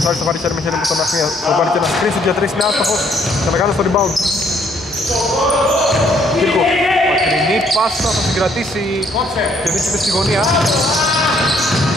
Σάρις θα πάρει χέρι με χέρι με τον Αχμία. Θα πάρει και ένα screen για τρεις είναι άστοχος. Καρακάνα στο rebound. Κύρκο. Μακρινή πάσα θα συγκρατήσει και βρίσκεται στη γωνία.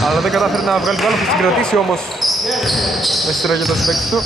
Αλλά δεν κατάφερε να βγάλει την μπάλα, θα συγκρατήσει όμως με στη για το συμπέκτη του.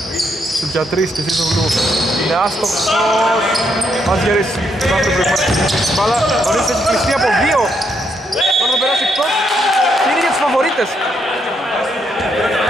Σου για τρεις και εσείς ο Είναι άστοχος. Μάτζερης, το άνθρωπο που έχει την μπάλα. Ο Νίς έχει κλειστεί από δύο. Τώρα θα περάσει εκτός. Και είναι για τους φαβορίτες.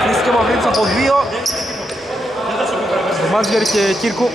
Κλείστηκε ο Μαυρίτης από δύο. Μάτζερη και Κύρκου.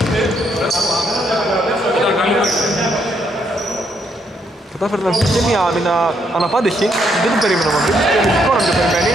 Κατάφερε να βγει και μια άμυνα αναπάντεχη. Δεν την περίμενε ο Μαυρίτης και λογικό να μην το περιμένει.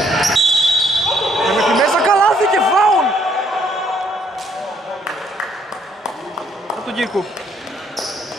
Και μέχρι μέσα καλάθι και φάουλ! Από τον Κύρκου.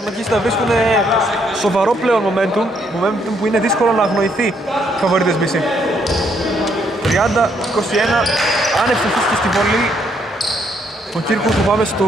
Να αρχίσει να βρίσκουν σοβαρό πλέον momentum, momentum που είναι δύσκολο να αγνοηθεί οι φαβορίτες BC. 30-21, αν ευτυχείς και στη βολή, ο Κύρκος που πάμε στο...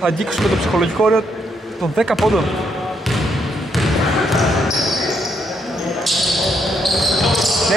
θα αγγίξουμε το ψυχολογικό όριο των 10 πόντων.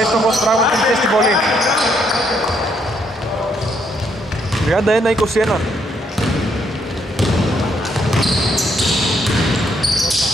Έστοχος πράγματι και στην βολή. 31-21.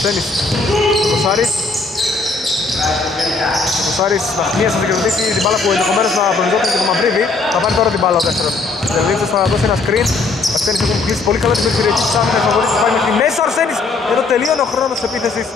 Στέλνης. Ο Σάρης. Ο Σάρης Ναχμίας θα συγκρατήσει την μπάλα που ενδεχομένως να προνιζόταν και το Μαυρίδι. Θα πάρει τώρα την μπάλα ο δεύτερος. Δελίξος θα δώσει ένα screen. Αρσένης έχουν κλείσει πολύ καλά την περιφερειακή της άμυνας. Θα μπορέσει να πάει μέχρι μέσα. Ο Αρσένης ενώ τελείωνε ο χρόνος της επίθεσης.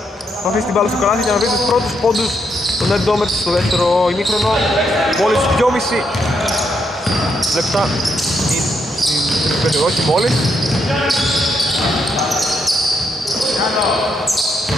Θα αφήσει την μπάλα στο καλάθι για να βρει τους πρώτους πόντους του Ned Domertz στο δεύτερο ημίχρονο. Μόλις 2,5 λεπτά στην τρίτη όχι μόλις.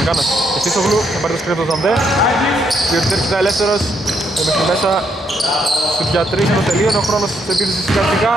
Κάνας, εσείς ο Γλου, θα πάρει το σκρίνο του Ζαντέ. Διορτήρ κοιτά ελεύθερος, και μέχρι μέσα στους για τρεις ενώ τελείωνε ο χρόνος της επίθεσης σιγά σιγά.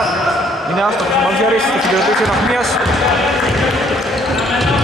Είναι άστοχος ο Μαντζιαρής, θα συγκρατήσει ο Ναχμίας.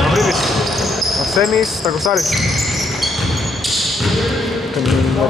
Μαυρίδης, Αρσένης, Τακοσάρης.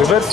Reverse.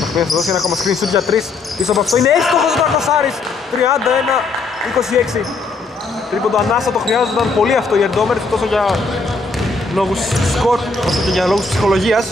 Ναχμίας θα δώσει ένα ακόμα screen shoot για τρεις. Πίσω από αυτό είναι έστοχος ο Τακοσάρης. 31-26. Τρίποντο ανάσα το χρειάζονταν πολύ αυτό οι Ερντόμερς τόσο για λόγους σκορ όσο και για λόγους ψυχολογίας.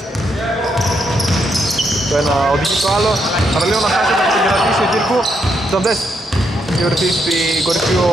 Το ένα οδηγεί το άλλο. Παραλίγο να χάσει να κρατήσει ο Κύρκου. Τζαντές έχει βρεθεί στην κορυφή ο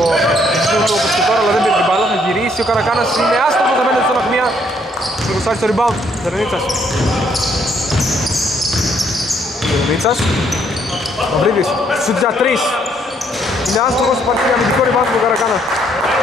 Ζητούλου όπως και τώρα αλλά δεν πήρε την μπάλα. Θα γυρίσει ο Καρακάνας είναι άστοχος απέναντι στον Αχμία. Γουστάρει στο rebound. Τερνίτσας. Τερνίτσας. Μαυρίδης. Σουτ για τρεις. Είναι άστοχος, υπάρχει αμυντικό rebound του Καρακάνα.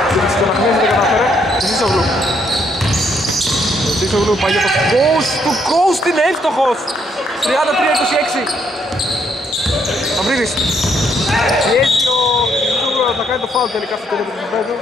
Στήριξε τον Αχμία, δεν κατάφερε. Και Σίσογλου. Ο Σίσογλου πάει για το coast του coast, είναι εύστοχος. 33-26. Μαυρίδης. Πιέζει ο Σίσογλου, θα κάνει το foul τελικά στο τέλος του παιχνιδιού.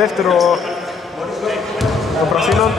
Δεύτερο των Πρασίνων.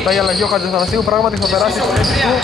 Φτάει η αλλαγή ο Χατζηθανασίου, πράγματι θα περάσει στο θέση του.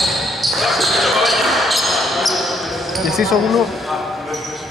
Και Σίσογλου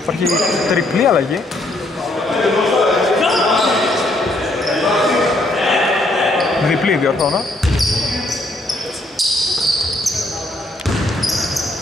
υπάρχει τριπλή αλλαγή. διπλή διορθώνω.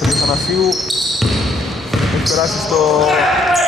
Ο Διοθανασίου έχει περάσει στο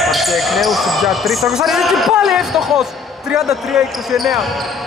παρκέ εκ νέου, στην 3 Τρίστα, και πάλι εύστοχος, 33-29.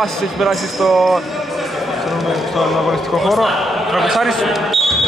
Και ο Δημάσης έχει περάσει στο στον αγωνιστικό χώρο. Τραγουσάρης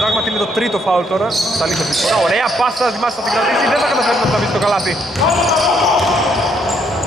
πράγματι είναι το τρίτο φάουλ τώρα. Στα λύθια φυσικά. Ωραία πάσα, Δημάσης θα την κρατήσει. Δεν θα καταφέρει να τραβήσει το καλάθι.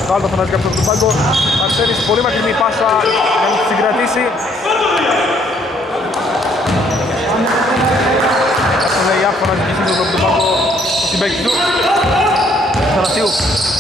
Το άλλο θα από τον πάγκο. Αρσένης πολύ μακρινή πάσα για να την συγκρατήσει. Αυτό λέει άφθονα να νικήσει τον πάγκο στο συμπέκτη του. Θανασίου έχει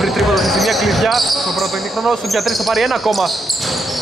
βρει τρίποδο στη σημεία κλειδιά στο πρώτο ημίχρονο. Στον για 3 θα πάρει ένα ακόμα.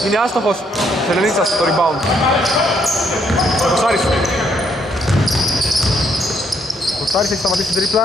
Είναι άστοχος. Θελενίτσας το rebound. Ο Κωστάρης. Ο Κωστάρης έχει σταματήσει την τρίπλα.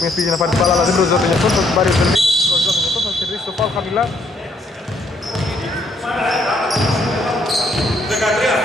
Μια πήγε να πάρει την μπάλα αλλά δεν προζητώ τον Γιαστόν. Θα την πάρει ο Θελενίτσας. Προζητώ τον Γιαστόν. Θα κερδίσει το φάουλ χαμηλά.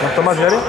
Με το μάτς Γιάρη.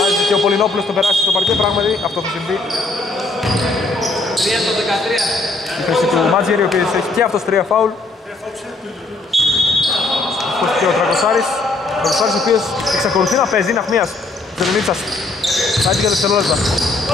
Βάζει και ο Πολυνόπουλος το περάσει στο παρκέ. Πράγματι αυτό θα συμβεί. 3 στο 13. Η θέση του Μάτζιερη, ο οποίος έχει και αυτός τρία φάουλ. Αυτός και ο Τρακοσάρης. Ο Τρακοσάρης ο οποίος εξακολουθεί να παίζει, είναι αχμίας. Ζελενίτσας. Θα για δευτερόλεπτα.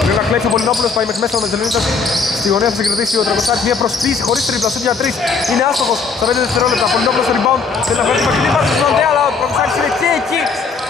Πρέπει να κλέψει ο Πολυνόπουλος, πάει μέχρι μέσα ο Ζελενίτσας. Στη γωνία θα συγκρατήσει ο Τρακοσάρης. Μια προσποίηση χωρίς τρίπλα, σου για τρεις. Είναι άστοχος. Θα πέντε δευτερόλεπτα. Πολυνόπουλος στο rebound. Θέλει να φέρει την μακρινή βάση στον Αντέα, αλλά ο Τρακοσάρης είναι και εκεί.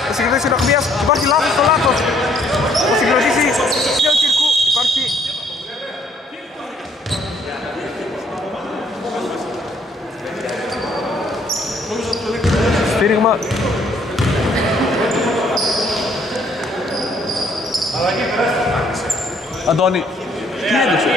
Θα συγκρατήσει ο Αχμίας. Υπάρχει λάθος στο λάθος. Θα συγκρατήσει και ο Κυρκού. Υπάρχει Στήριγμα. Αντώνη, τι έδωσε;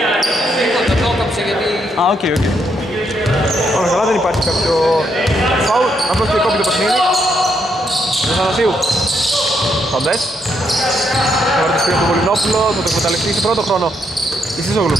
Τίποτα, το έκαψε γιατί Α, οκ, οκ. Όλα καλά, δεν υπάρχει κάποιο φάουλ. Απλώς και κόπει το παιχνίδι. Ο Θανασίου. Φαντές. Θα βάλει το σκρίνο του Βολινόπουλο, θα το εκμεταλλευτεί σε πρώτο χρόνο. Η Σίσογλου.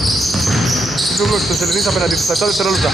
Η Σίσογλου στο Σελενής απέναντι του, στα 7 δευτερόλεπτα.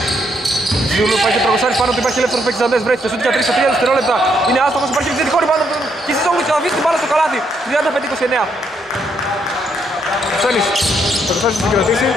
Η Σίσογλου πάει και προχωράει πάνω του, υπάρχει ελεύθερος παίκτης Αντές, βρέθηκε στο σούτ για 3 στα 3 δευτερόλεπτα. Είναι άστοχος, υπάρχει επιθετικό rebound και η Σίσογλου θα αφήσει την μπάλα στο καλάθι. 35-29. Σέλης, θα το να την κρατήσει.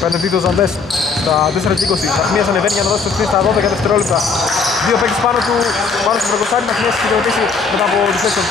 Παίρνει δίδο Ζαντές στα 4 και 20. Μαχμίας ανεβαίνει για να δώσει το screen στα 12 δευτερόλεπτα. Δύο παίκτες πάνω του, πάνω στο Πρωτοσάρι, Μαχμίας έχει κρατήσει μετά από deflection.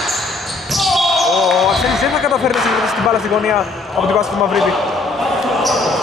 Ο Αρσένης δεν θα καταφέρει να συγκρατήσει την μπάλα στη γωνία από την πάση του Μαυρίδη.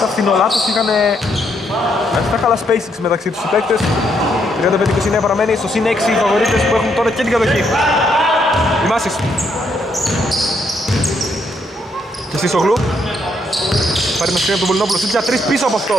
Τα φθηνολάτος είχαν αρκετά καλά spacings μεταξύ τους οι παίκτες. 35-29 παραμένει στο συν 6 οι φαβορίτες που έχουν τώρα και την κατοχή. Οι Μάσης. Και εσείς ο Γλου. Πάρει με σκρίνο από τον Πολυνόπουλο. Σούτ για 3 πίσω από αυτό.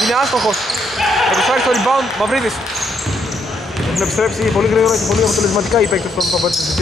Είναι άστοχος. Επιστρέφει στο rebound. Μαυρίδης. Έχουν επιστρέψει πολύ γρήγορα και πολύ αποτελεσματικά οι παίκτες των φαβορίτες της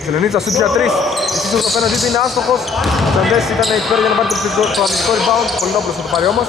Ευχαριστώ. Ζελενίτσα σούτ για 3. Εσείς ο απέναντι του είναι άστοχος. Ο Τσαντές ήταν εκεί πέρα για να πάρει το το αντιστικό rebound. Πολυνόπουλος θα το πάρει όμως.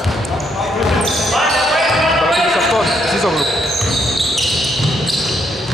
Παραπήγε σε αυτόν. Ζίζογλου.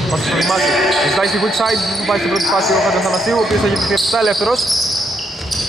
Πάσε στο Δημάκη. Ζητάει στη weak side. Δεν πάει στην πρώτη φάση ο Χατζαθανασίου, ο οποίος θα γίνει πια ελεύθερος.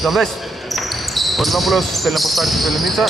Ζαντές. Πολυνόπουλος θέλει να αποστάρει στη Ζελενίτσα.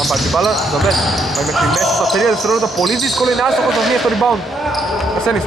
Αν πάρει την μπάλα, Ζαντές. Πάει μέχρι μέσα στα 3 δευτερόλεπτα. Πολύ δύσκολο είναι άστοχος να βγει στο rebound. Αρσένης.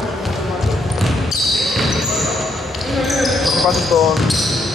Θα πάσει στον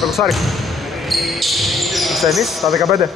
Πεκοσάρη. Αρσένης, στα 15.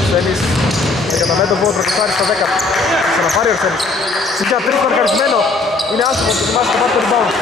Αρσένης για τα μέτωπο, Τρακοσάρης στα 10. Ξαναπάρει ο Αρσένης. Συντιά τρεις παρκαρισμένο. Είναι άσχημος, ετοιμάζει να πάρει το rebound.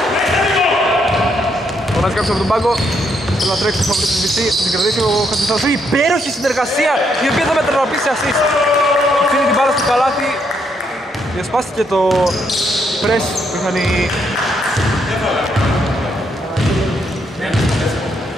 Φωνάζει κάποιος από τον πάγκο. Θέλει να τρέξει στο τη βυθή, την κρατήσει ο Χατζησαρσού. Υπέροχη συνεργασία, η οποία θα μετατραπεί σε assist. Αφήνει την μπάλα στο καλάθι. Διασπάστηκε το press που είχαν οι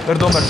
Verdommers.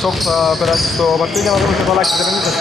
Σοκ θα περάσει στο παρτί για να δούμε και το αλλάξει. Δερμηνίτας.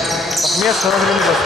Μαχμίας, ένας Δερμηνίτας.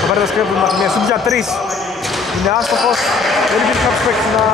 Θα πάρει τα σκρέπ του Μαχμίας. Είναι για τρεις. Είναι άστοχος. Δεν υπήρχε κάποιος παίκτης να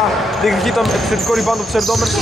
διεκδικεί τον επιθετικό rebound του Verdommers.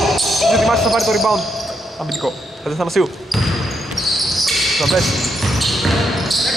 Δεν ετοιμάσεις θα πάρει το rebound. Αμυντικό. Πατές Θανασίου. Ζαμπές.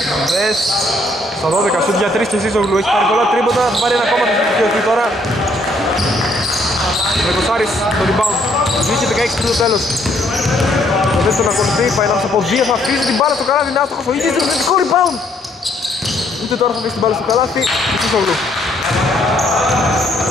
Ζαμπές. Στα 12, σούτ για 3 και Σίσογλου. Έχει πάρει πολλά τρίποτα. Θα πάρει ένα ακόμα το δικαιωθεί τώρα. Ρεκοσάρης το rebound. Βγήκε 16 πριν το τέλος. Ο δεύτερο ακολουθεί, πάει ανάμεσα από δύο, θα αφήσει την μπάλα στο καλάθι, είναι άστοχος ο ίδιος, είναι θετικό rebound. Ούτε τώρα θα αφήσει την μπάλα στο καλάθι, μισή σόγλου.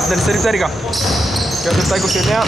Στην αριστερή πτέρυγα. Και ο 29,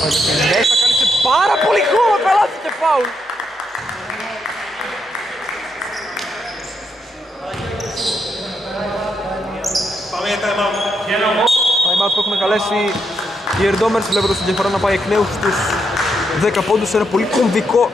πάει μέσα, κάνει σε πάρα πολύ χώρο, καλάθι και φάουλ. Πάμε για time out. Time out που έχουν καλέσει οι Ερντόμερς βλέποντας τη διαφορά να πάει εκ νέου στους 10 πόντους. Σε ένα πολύ κομβικό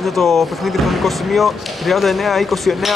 είναι το παιχνίδι χρονικό σημείο. 39-29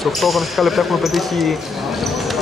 σε 8 αγωνιστικά λεπτά έχουμε πετύχει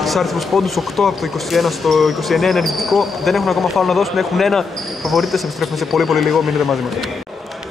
τις άριθμους πόντους. 8 από το 21 στο 29 ενεργητικό. Δεν έχουν ακόμα φάουλ να δώσουν, έχουν ένα. Φαβορίτες επιστρέφουμε σε πολύ πολύ λίγο, μείνετε μαζί μας.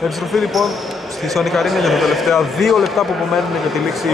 Επιστροφή λοιπόν στη Sonic Arena για τα τελευταία 2 λεπτά που απομένουν για τη λήξη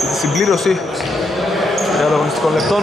για τη συμπλήρωση 30 αγωνιστικών λεπτών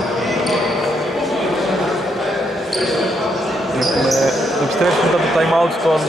Έχουμε επιστρέψει μετά το time out των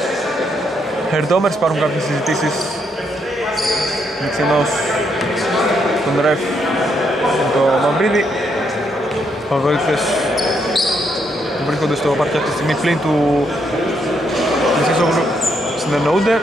Herdomers. Υπάρχουν κάποιες συζητήσεις μεταξύ ενός τον ρεφ και το Μαυρίδη. Οι φαβορίτες που βρίσκονται στο παρκέ αυτή τη στιγμή πλήν του Σιζόγλου συνεννοούνται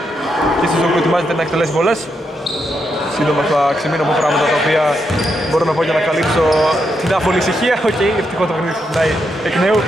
και η Σιζόγλου ετοιμάζεται να εκτελέσει βολές. Σύντομα θα ξεμείνω από πράγματα τα οποία μπορώ να πω για να καλύψω την άφολη ησυχία. Οκ, okay, ευτυχώς το παιχνίδι ξεκινάει εκ νέου.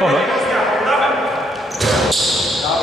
Πολύ διορθώνω.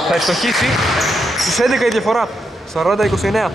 Θα ευστοχίσει στους 11 η διαφορά. 40-29.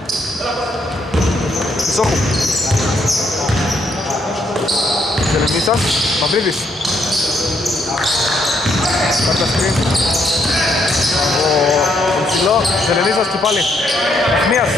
Ισόχου. Ζελεμίτσας. Μαυρίδης. Κάρτα σκριν. Ο ψηλό. Ζελεμίτσας και πάλι. Αχμίας.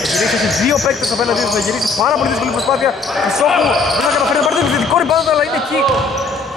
Θα γυρίσει, έχει δύο παίκτες απέναντι του, θα γυρίσει πάρα πολύ δύσκολη προσπάθεια. Ισόχου δεν θα καταφέρει να πάρει το επιθετικό rebound, αλλά είναι εκεί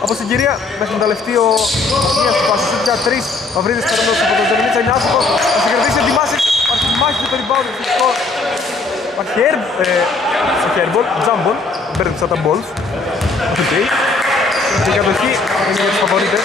από συγκυρία να εκμεταλλευτεί ο Αχμίας του πάση. Σούτια 3. Μαυρίδης περνός από τον Ζελεμίτσα είναι άσχος. Θα συγκρατήσει εντυμάσεις. Υπάρχει μάχη για το rebound. Φυσικό. Υπάρχει air, ε, όχι airball, jump ball. Μπέρδεψα τα balls. OK. Και η κατοχή είναι για τους φαβορίτες.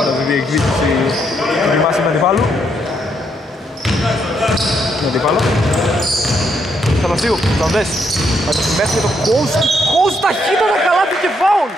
Δηλαδή διεκδίκηση του Δημάση με αντιπάλου. Με αντιπάλο. Θανασίου, Ζαντές. Θα το μέσα για το coast to coast ταχύτατα καλάθι και φάουλ.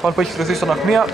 Φάουλ που έχει χρηθεί στον Αχμία.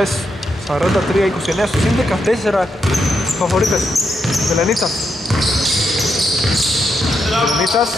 Εύστοχος στους Βαντές 43-29 στους είναι 14 φαβορίτες Βελενίτσας Βελενίτσας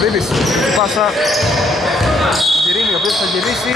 Βίλης Πάσα Γυρίνη ο οποίος θα γυρίσει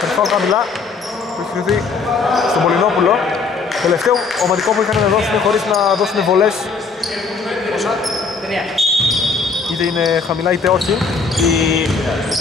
Περφάω καμιλά που έχει χρηθεί στον Πολυνόπουλο Τελευταίο ομαδικό που είχαν να δώσουν χωρίς να δώσουν βολές είτε είναι χαμηλά είτε όχι. Η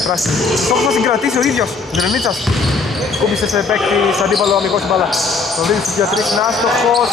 πράσινη. Στόχος θα συγκρατήσει ο ίδιος. Δρενίτσας. Σκούπισε σε παίκτη σαν αντίπαλο αμυγός την μπάλα. Τον δίνει στους διατρείς, είναι άστοχος.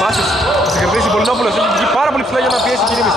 Μάσης, θα συγκρατήσει Πολυνόπουλος, έχει βγει πάρα πολύ ψηλά για να πιέσει Κυρίμης.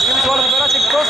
Κυρίμης ο άλλος θα περάσει εκτός.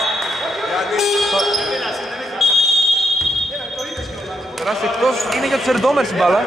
Περάσει εκτός, είναι για τους Ερντόμερς η μπάλα.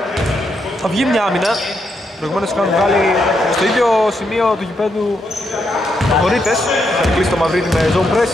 Θα βγει μια άμυνα. Προηγουμένως είχαν βγάλει στο ίδιο σημείο του γηπέδου φαβορίτες. Θα κλείσει το Μαυρίδι με zone press.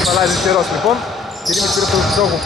Ο Σαλάιδης καιρός λοιπόν. Κυρίμης πήρε το Χρυσόγου.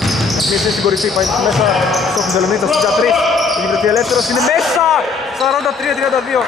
Μία στην κορυφή, πάει μέσα στο Φουντελονίτσα στην 3. Έχει βρεθεί ελεύθερος, είναι μέσα! 43-32.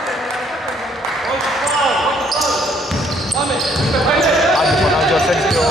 Άντε φωνάζει ο Αρσένης και ο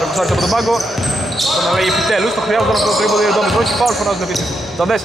Ρεκουσάρης από τον πάγκο. Τον να λέει επιτέλους, το χρειάζονταν αυτό το τρίποδο για τον Ντόμις. Όχι, φάουλ φωνάζουν επίσης. Τζαντές.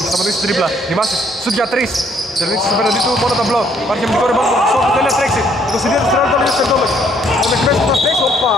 Έχει σταματήσει την τρίπλα. Δημάσης, σουτ για 3. Σερβίτσες απέναντί του, μόνο ταμπλό. Υπάρχει αμυντικό ρεμπόν του Χρυσόγου, θέλει να τρέξει. 22 δευτερόλεπτα είναι στο Ντόμις. Ο Μεχμές που θα πέσει, όπα.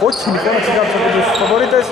Κόκκινη φαίνεται κάποιος από τους φαβορίτες.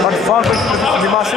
Υπάρχει φάουλ που έχει κρυφθεί στη Δημάση.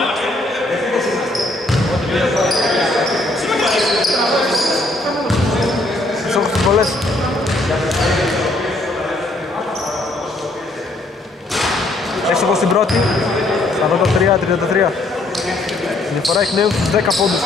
Στόχος στις βολές. Έστοχος στην πρώτη. 43-33. Η διαφορά εκ νέους στους 10 πόντους.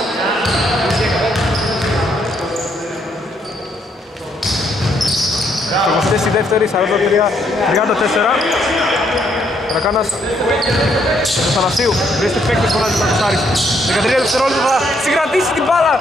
Στοχοθετές η δεύτερη, 43-34. Ρακάνας του Θανασίου, βρίσκεται παίκτης φωνάζει ο Κοσάρης. 13 δευτερόλεπτα θα συγκρατήσει την μπάλα.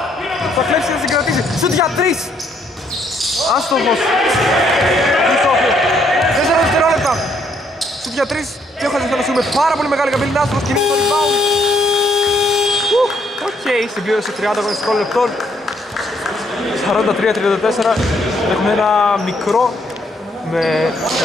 Θα κλέψει και θα συγκρατήσει. Σουτ για 3. Άστοχος. Χρυσόφου. 4 δευτερόλεπτα. Σουτ για 3. Και ο Χατζηθανασίου με πάρα πολύ μεγάλη καμπύλη. Είναι άστοχος, κινείται το rebound. Ουφ, Οκ, συμπλήρωσε 30 αγωνιστικών λεπτών. 43-34 έχουμε ένα μικρό με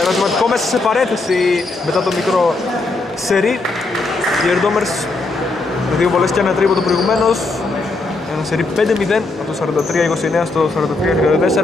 ερωτηματικό μέσα σε παρένθεση μετά το μικρό σερί οι Airdomers με δύο βολές και ένα τρίποντο προηγουμένως ένα σερί 5-0 από το 43-29 στο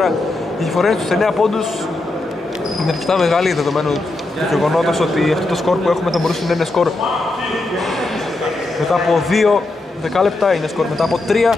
43-34 η διαφορά είναι στους 9 πόντους είναι αρκετά μεγάλη δεδομένου του γεγονότος ότι αυτό το σκορ που έχουμε θα μπορούσε να είναι σκορ μετά από 2 δεκάλεπτα είναι σκορ μετά από 3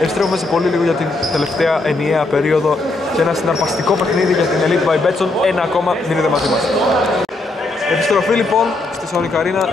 Επιστρέφουμε σε πολύ λίγο για την τελευταία ενιαία περίοδο και ένα συναρπαστικό παιχνίδι για την Elite by Betson. Ένα ακόμα μείνετε μαζί μας. Επιστροφή λοιπόν στη Sonic Arena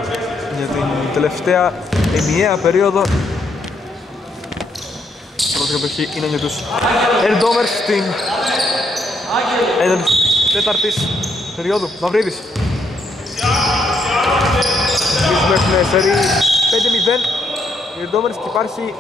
για την τελευταία ενιαία περίοδο. Πρώτη κατοχή είναι για τους Erdomers στην έναρξη της τέταρτης περίοδου. Μαυρίδης. Αρχίζουμε έχουμε σερί 5-0. Οι Erdomers και υπάρχει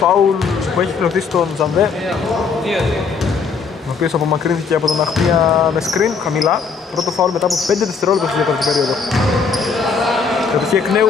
φάουλ που έχει πληρωθεί στον Ζαντέ ο οποίος απομακρύνθηκε από τον Αχμία με screen χαμηλά. Πρώτο φάουλ μετά από 5 δευτερόλεπτα στη δεύτερη περίοδο. Κατοχή εκ νέου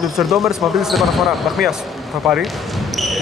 για τους Ερντόμερς Μαυρίδης στην επαναφορά. Αχμίας θα πάρει.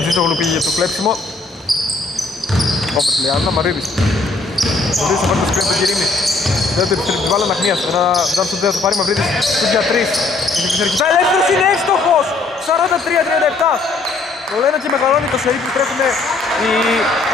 Η το πήγε για το κλέψιμο. Όμως λέει Άννα Μαρίδης Μαυρίδης θα πάρει το screen του Κυρίμη Δεύτερη την μπάλα Αχμίας ένα μετά το θα το πάρει Μαυρίδης Στους για 3 Ελεύθερος είναι εύστοχος 43-37 το λένε και μεγαλώνει το σερί που τρέχουν οι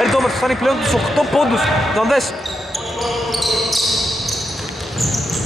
Ερντόμερ που φτάνει πλέον τους 8 πόντους. Ζαντές.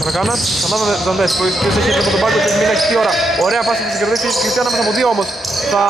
Ρακάνας, ξανά Ζαντές, που έχει έρθει από τον πάγκο και έχει μείνει έχει ώρα. Ωραία πάση θα συγκρατήσει, έχει κλειστεί ανάμεσα από δύο όμως. Θα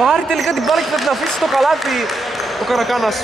πάρει τελικά την μπάλα και θα την αφήσει στο καλάθι ο Καρακάνας.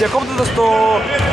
Διακόπτοντας το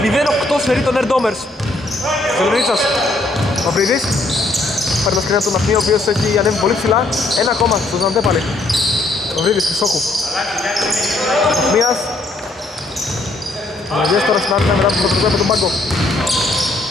0-8 σερί των Ερντόμερς. Ζελονίτσας, Μαυρίδης. Πάρει τα σκρίνια του Ναχνή, ο οποίος έχει ανέβει πολύ ψηλά. Ένα ακόμα, στο Ζαντέ πάλι. Μαυρίδης, Χρυσόκου. Μίας. Μαυρίδης τώρα στην άλλη μετά που το από τον πάγκο.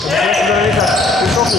Επιστρέφει στην Βερονίκα. Χρυσόκου.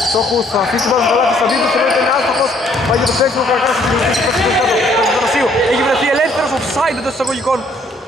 Χρυσόκου θα αφήσει την μπάλα στο καλάθι, στα δύο δευτερόλεπτα είναι άστοχος. Πάει για το τρέξιμο, καρακάς στην κοινωνική πάση του κάτω. Τον Θανασίου. Έχει βρεθεί ελεύθερος offside εντός εισαγωγικών.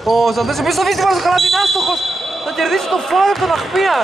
Ο Ζαντές, ο οποίος θα αφήσει την μπάλα στο καλάθι, είναι άστοχος. Θα κερδίσει το φάουλ από τον Αχμία.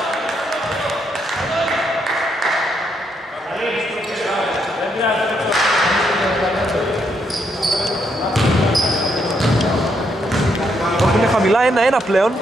όπου είναι χαμηλά 1-1 πλέον.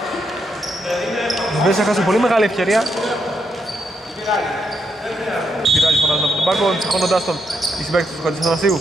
Βέβαια έχασε πολύ μεγάλη ευκαιρία. Πειράζει φωνάζοντας από τον πάγκο, συγχώνοντας τον οι συμπαίκτες του Χατζηθανασίου.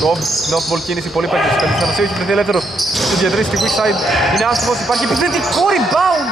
Φωνάζοντες. Το off-ball κίνηση, πολύ παίκτης. Χατζηθανασίου έχει βρεθεί ελεύθερος. Στο διατρήσεις στη weak side. Είναι άστοχος, υπάρχει επιθετικό rebound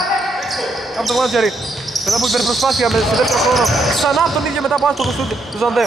από τον Μάντζερι. Μετά από υπερπροσπάθεια με σε δεύτερο χρόνο. Ξανά τον ίδιο μετά από άστοχο του Ζαντέ.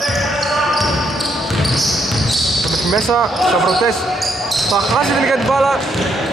Μέσα, σταυρωτές θα χάσει τελικά την μπάλα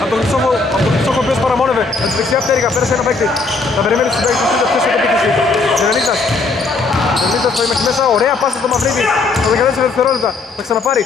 από τον Χρυσόχο, από τον Χρυσόχο ο οποίος παραμόνευε με τη δεξιά πτέρυγα, πέρασε ένα παίκτη. Θα περιμένει στην παίκτη τους ποιος έχει επίθεση. Ζερενίτας. Ζερενίτας θα μέχρι μέσα, ωραία πάσα στο Μαυρίδη. Θα 14 δευτερόλεπτα, θα ξαναπάρει.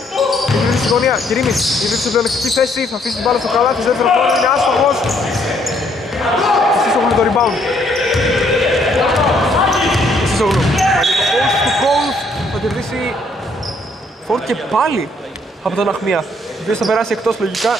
Έχει στη γωνία, Κυρίμης, είναι στην πλεονεκτική θέση, θα αφήσει την μπάλα στο καλάθι, στο δεύτερο χρόνο, είναι άστοχος. Σίσογλου το rebound. Σίσογλου. Του Κόλς θα κερδίσει φόρ και πάλι από τον Αχμία ο οποίος θα περάσει εκτός λογικά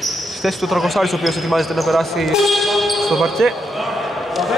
στη θέση του Τρακοσάρης ο οποίος ετοιμάζεται να περάσει στο παρκέ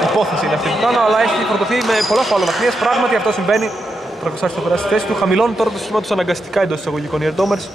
υπόθεση είναι αυτή που κάνω αλλά έχει φορτωθεί με πολλά φαλομαχνίες πράγματι αυτό συμβαίνει ο Τρακοσάρης θα περάσει στη θέση του χαμηλώνει τώρα το σχήμα τους αναγκαστικά εντός εισαγωγικών οι Ερντόμερς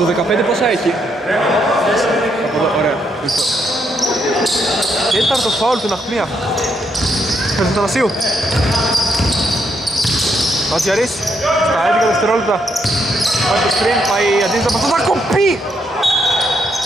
Το 15 πόσα έχει; Ωραία. Τέταρτος φάουλ του Ναχμία. Περθανασίου. Ματζιαρής στα 11 δευτερόλεπτα. Πάει το screen, πάει αντίθετα από αυτό θα κοπεί!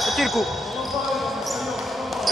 Ο Κύρκου.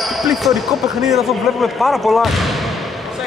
Τι πληθωρικό παιχνίδι είναι αυτό που βλέπουμε πάρα πολλά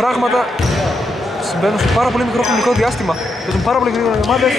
πράγματα σε συμβαίνουν σε πάρα πολύ μικρό χρονικό διάστημα. Παίζουν πάρα πολύ γρήγορα οι ομάδες.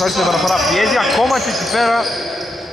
Προκοσάρι στην επαναφορά πιέζει ακόμα και εκεί πέρα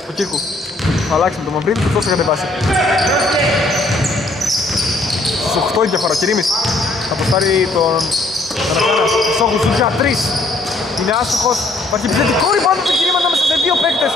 ο Κίρκου. Θα αλλάξει με τον Μαυρίδη και αυτό θα κατεβάσει. Στους 8 η διαφορά. Κυρίμης θα αποστάρει τον Καρακάνα. Σόχους του για 3. Είναι άστοχος. Υπάρχει επιθετικό ριμπάντο του Κυρίμα ανάμεσα σε δύο παίκτες.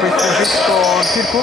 Θα έχει κερδίσει τον Κίρκου.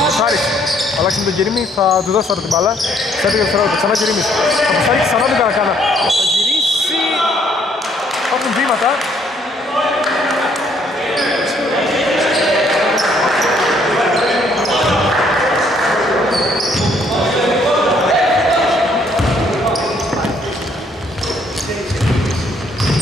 Μοσάρης, θα αλλάξει με τον Κυρίμη, θα του δώσει τώρα την μπάλα. Σε 11 δευτερόλεπτα, ξανά Κυρίμης. Θα αποστάρει ξανά τον Καρακάνα. Θα γυρίσει. Υπάρχουν βήματα.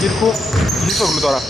Κύρκου, Λίσογλου τώρα.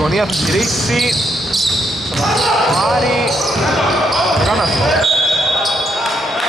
Στη γωνία θα γυρίσει. Θα πάρει. Κάνας.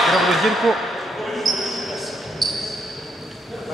Πήρε από τον Κύρκου.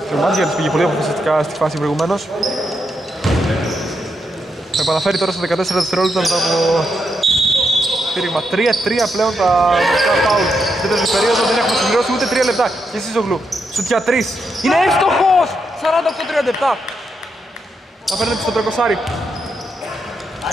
Και ο Μάντζιαρς πήγε πολύ αποφασιστικά στη φάση προηγουμένως. Θα επαναφέρει τώρα στα 14 δευτερόλεπτα μετά από πήριγμα. 3-3 πλέον τα μερικά φάουλ. Στην τέταρτη περίοδο δεν έχουμε συμπληρώσει ούτε 3 λεπτά. Και εσύ Ζογλου. Σουτιά 3. Είναι εύστοχος! 48-37. Θα παίρνει στο τρεκοσάρι.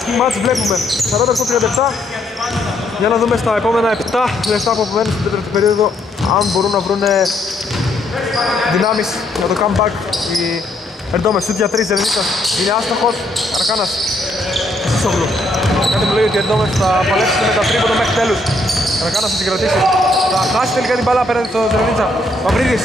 Τι μάτς βλέπουμε. 48-37. Για να δούμε στα επόμενα 7 λεπτά που απομένουν στην τέταρτη περίοδο αν μπορούν να βρουν δυνάμεις για το comeback. Η Ερντόμες, σούτια 3 Ζερνίτας είναι άστοχος. Αρκάνας, Σίσογλου. Κάτι μου λέει ότι η Ερντόμες θα παλέψει με τα τρίποντα μέχρι τέλους. Αρκάνας θα συγκρατήσει. Θα χάσει τελικά την μπάλα απέναντι στο Ζερνίτσα. Μαυρίδης.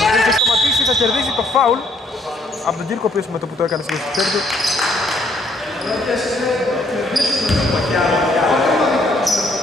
Μαυρίδης θα σταματήσει, θα κερδίσει το φάουλ. Από τον Κύρκο πίσω με το που το έκανε στο χέρι του.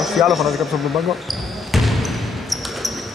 Όχι άλλο φανατικά πίσω από τον πάγκο.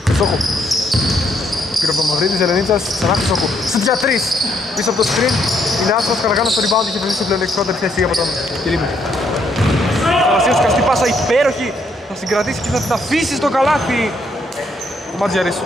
Χρυσόκου. Πήρε από τον Μαυρίδη, Ζελενίτσας, ξανά Χρυσόκου. Σου για τρεις. Πίσω από το screen. Είναι άσχος, Καραγάνος στο rebound, είχε βρει πλέον εξώτερη θέση από τον Κυρίμη. Θαλασσίος καστή πάσα υπέροχη. Θα συγκρατήσει και θα την αφήσει στο καλάθι. Ο Ματζιαρής.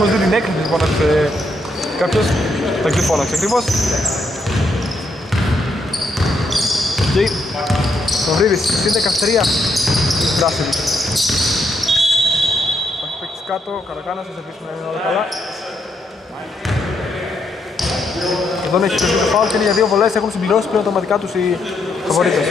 Πώς δεν την έκρινες, φώναξε κάποιος. Τα δεν φώναξε ακριβώς. Οκ. Μαυρίδης, συν 13. Μπράσεβιτ. Υπάρχει παίκτης κάτω, Καρακάνας, θα σε πείσουμε να είναι όλα καλά. Εδώ έχει το το φάουλ και είναι για δύο βολές, έχουν συμπληρώσει πλέον autoματικά τους οι φαβορίτες.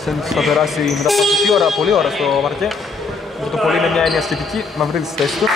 Ο Αρσένης θα περάσει μετά από αρκετή ώρα, πολλή ώρα στο βαρκέ. Το πολύ είναι μια έννοια σχετική, Μαυρίδης στη θέση του.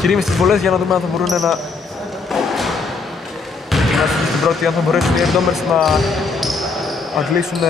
Κυρίμης στις βολές για να δούμε αν θα μπορούν να... να στην πρώτη, αν θα μπορέσουν οι Air να αντλήσουν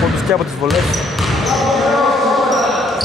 πόντους και από τις βολές.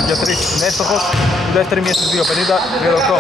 Για τρεις είναι εύστοχος, η δεύτερη μία στις 2, 50, 38.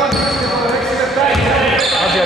Άντια,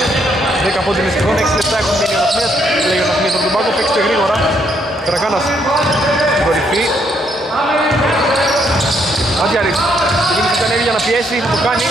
10 πόντους είναι σχεδόν, 6 λεπτά έχουν μείνει ο Ναθμίας, λέει ο Ναθμίας από τον πάγκο, παίξτε γρήγορα. Καρακάνας, στην κορυφή. Άντιαρης, Ξεκίνησε την ανέβη για να πιέσει, θα το κάνει.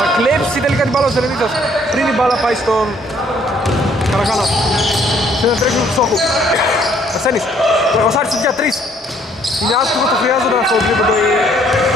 Θα κλέψει τελικά την μπάλα ο Ζελενίτας. Πριν η μπάλα πάει στον Καρακάνα. Σε ένα τρέξιμο του στόχου. Ασένης, Τραγωσάρης για τρεις. Είναι άσχημο, το χρειάζονται αυτό το τρίποντο οι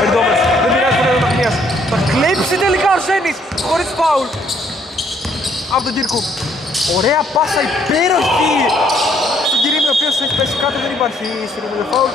Ερντόμες. Δεν πειράζει τον Ερντομαχνίας. Θα κλέψει τελικά ο Αρσένης, χωρίς φάουλ. Από τον Κύρκου. Ωραία πάσα, υπέροχη. Στον Κυρίμη, ο οποίος έχει πέσει κάτω, δεν υπάρχει σφυρίμα για φάουλ.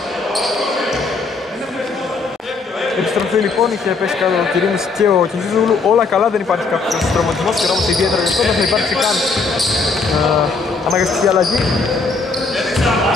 Επιστροφή λοιπόν, είχε πέσει κάτω ο Κυρίμης και ο Κινσίζογλου. Όλα καλά, δεν υπάρχει κάποιος τραυματισμός και όμως ιδιαίτερα γι' αυτό δεν θα υπάρξει καν ε, αναγκαστική αλλαγή.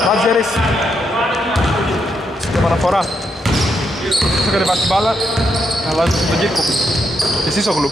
Μάτζερης και επαναφορά. Θα κατεβάσει την μπάλα, αλλάζει τον Κύρκο. Και Σίσογλου.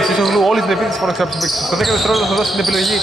Και Σίσογλου όλη την επίθεση φώναξε από τους παίκτες. Στο 10 δευτερόλεπτα θα δώσει την επιλογή.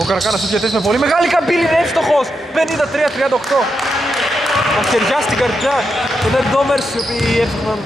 Ο Καρακάνας στους διατές με πολύ μεγάλη καμπύλη, είναι εύστοχος. 53-38. Τα χεριά στην καρδιά των Air Domers οι οποίοι έφτιαχναν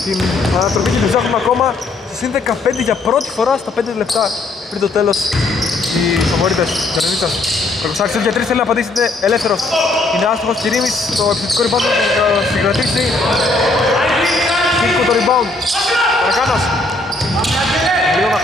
Στην ανατροπή και την ψάχνουμε ακόμα στη συν 15 για πρώτη φορά στα 5 λεπτά πριν το τέλος οι φαβορίτες Βερονίτσας. Προκοσάρης για 3 θέλει να απαντήσετε ελεύθερος. Είναι άστοχος Κυρίμης, το επιθετικό rebound θα συγκρατήσει. Κύρκο το rebound. Παρακάνας.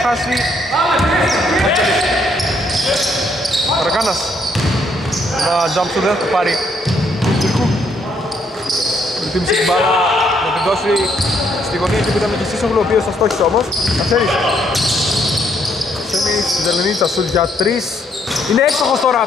Λίγο να χάσει. Άγγελης. Παρακάνας. Ένα jump shot δεν θα το πάρει. Κύρκου. Προτίμησε την μπάλα να την δώσει στη γωνία και που ήταν και Σίσογλου, ο οποίος θα στόχισε όμως. Κασέρης. Κασέρης, Δελενίτσα, σουτ για 3. Είναι έξοχος τώρα.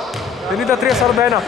53-41.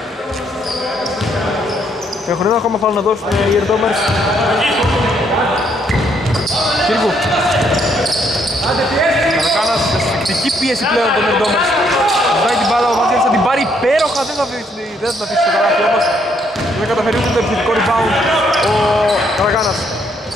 Έχουν ένα ακόμα φάλο να δώσουν οι Ερντόμερς. Κύρκου. Καρακάνας σε σφιχτική πίεση πλέον των Ερντόμερς. Ζητάει την μπάλα, ο Μάτζερς θα την πάρει υπέροχα, δεν θα αφήσει, δεν θα αφήσει το καλάθι όμως. Δεν καταφέρει ούτε το επιθετικό rebound ο Καρακάνας.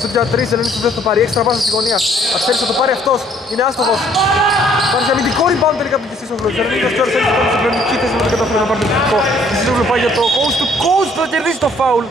Σουτ για 3, Ελένης που δεν το πάρει, έξτρα πάσα στη γωνία. Αστέρης θα το πάρει αυτός, είναι άστοχος. Πάρει σε αμυντικό rebound τελικά από τη Σίσογλου. Ζερνίδας τώρα θέλει να κάνει στην πλεονική θέση, δεν καταφέρει να πάρει το επιθετικό. Η Σίσογλου πάει για το coach του, coach θα κερδίσει το foul.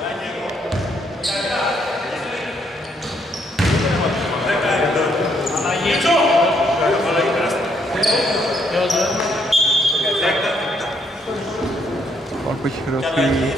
Που έχει χρεωθεί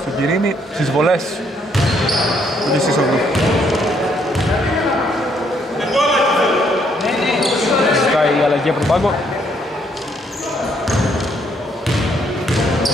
στον Κυρίνη στις βολές του Σίσογλου. Ζητάει η αλλαγή από τον πάγκο.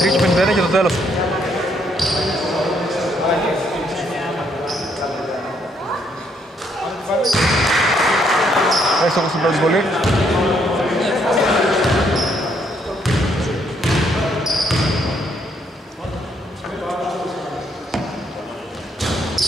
3 51 για το τέλος. Έστοχος στην πρώτη βολή.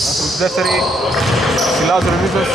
Άστοχος στη δεύτερη. Ψηλά ο Ζερεμίζος.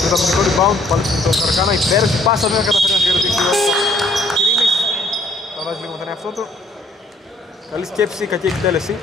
Και το αμυντικό rebound πάλι στον Καρακάνα. Υπέροχη πάσα δεν καταφέρει να συγκρατήσει ο Κυρίνης. Θα βάζει λίγο τον εαυτό του. Καλή σκέψη, κακή εκτέλεση.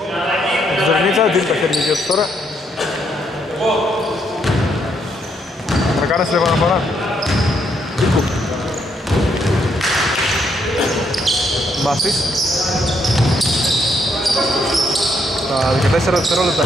Ο Ζερνίτσα δίνει τα χέρια για τους τώρα. Καρακάνας στην επαναφορά. Κύρκου. Μπάστης. Τα 14 δευτερόλεπτα.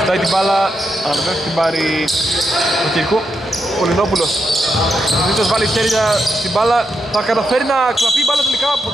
Ζητάει την μπάλα, αλλά δεν θα την πάρει ο Κυρκού. Πολυνόπουλος. Ο Νίτσος βάλει χέρια στην μπάλα, θα καταφέρει να κλαπεί η μπάλα τελικά από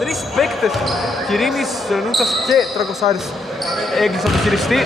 τρεις παίκτες. Κυρίνης, Σερνίτσας και Τρακοσάρης έγκλεισαν το χειριστή.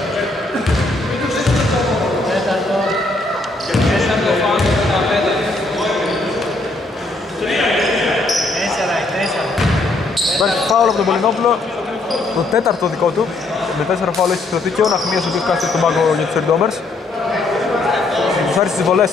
Υπάρχει φάουλ από τον Πολυνόπουλο, το τέταρτο δικό του. Με τέσσερα φάουλ έχει συγκροτεί και ο Ναχμίας ο οποίος κάθεται στον πάγκο για τους Ερντόμερς. Τους άρεσε τις βολές.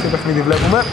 Σε παιχνίδι βλέπουμε.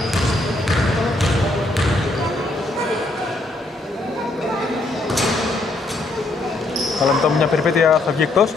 Αλλά μετά μια περιπέτεια θα βγει εκτός.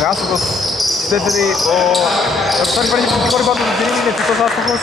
Γάσοπος 24 ο Ραπτάν υπάρχει επιθετικό rebound του Τζιρίνη, είναι ευτυχώς άστοχος.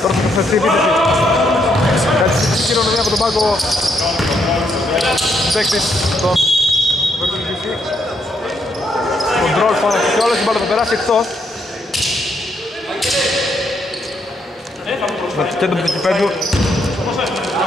Τώρα θα προσθέσει η επίθεση. Κατσιστική χειρονομία από τον πάγκο παίκτης τον Βερτουλκιστή. Κοντρόλ πάνω και όλες οι μπάλα θα περάσει εκτός. Με το κέντρο του Βικυπέντου.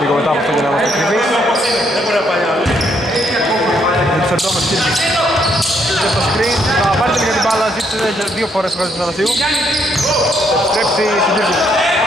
Λίγο μετά από αυτό για να είμαστε ακριβείς. Δεν μπορεί να πάει άλλο. Δεν ξέρω, και στο screen θα πάρει τελικά την μπάλα, ζήτησε για δύο φορές το του Θανασίου. Θα επιστρέψει στην Κύρκη.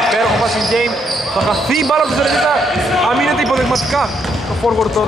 Υπέροχο passing game. Θα χαθεί η μπάλα από τον Ζερενίτα. Αμήνεται υποδεγματικά το forward των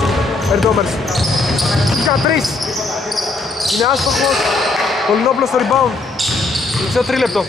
Ερντόμερς. Για τρεις. Είναι άστοχος. Πολυνόπουλος στο rebound. Τελευταίο τρίλεπτο.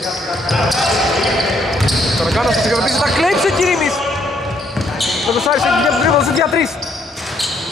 Καρακάνος θα συγκρατήσει, θα κλέψει ο Κυρίμης. Το Κοσάρης έχει βγει από τρίποδο, ζητιά τρεις.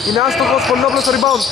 Είναι άστοχος, Πολυνόπουλος στο rebound.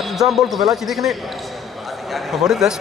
Υπάρχει jump ball, το βελάκι δείχνει. Φαβορίτες.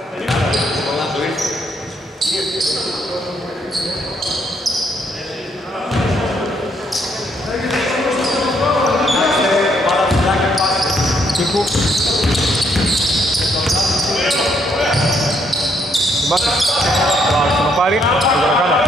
Κίκου. Μάσης. Θα τον πάρει. Τον Καρακάνα.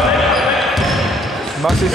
Μάσης.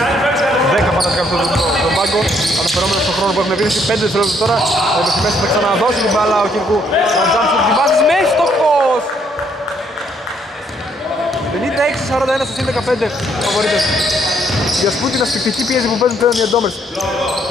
10 φανταστικά από τον, τον πάγκο. Αναφερόμενος στον χρόνο που έχουμε επίθεση. 5 δευτερόλεπτα τώρα. Ο Μεσημέσης θα ξαναδώσει την μπάλα. Ο Κύρκου. Ο Τζάμψου την βάζει. Με στόχος. 56-41 στο συν 15 φαβορίτες. Για σπούτη ασφυκτική πίεση που παίζουν πλέον οι εντόμερς.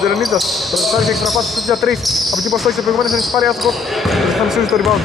Ζερονίτας, το δεξάρι και εξτραπάς στο για 3. Από εκεί πως το έχεις σε προηγούμενες έχεις πάρει άστοχο. Θα μισήσει το rebound.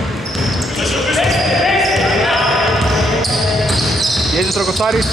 Πιέζει ο Τρακοσάρης.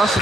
Θυμάσαι.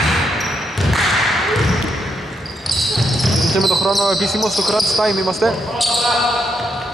Και με το χρόνο επίσημος στο crunch time είμαστε.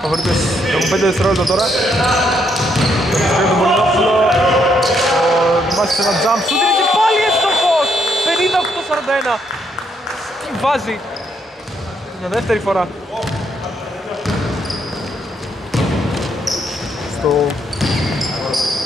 Φαβορίτες έχουν 5 δευτερόλεπτα τώρα. Πρέπει τον Πολυνόπουλο. Ο Δημάσης ένα jump shoot είναι και πάλι εύστοχος! 58-41. Τι βάζει. Για δεύτερη φορά. Στο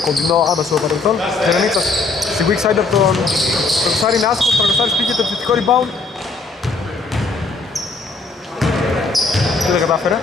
κοντινό άμεσο παρελθόν. Ζερενίτσας στη weak side από τον Τρακοσάρη είναι άσχος. Τρακοσάρης πήγε το επιθετικό rebound. Και δεν κατάφερε.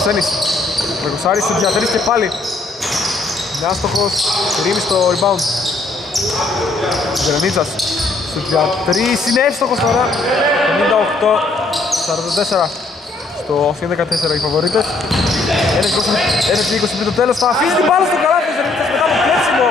Ξένης. Τρακοσάρης στο διατηρείς και πάλι. Είναι άστοχος. Ρίμι στο rebound. Ζερενίτσας. Στο διατηρείς είναι εύστοχος τώρα. 58-44 στο συν 14 οι φαβορίτες. Ένα και 20 πριν το τέλος θα αφήσει την μπάλα στο καλάθι ο Ζερνίτας μετά το κλέψιμο.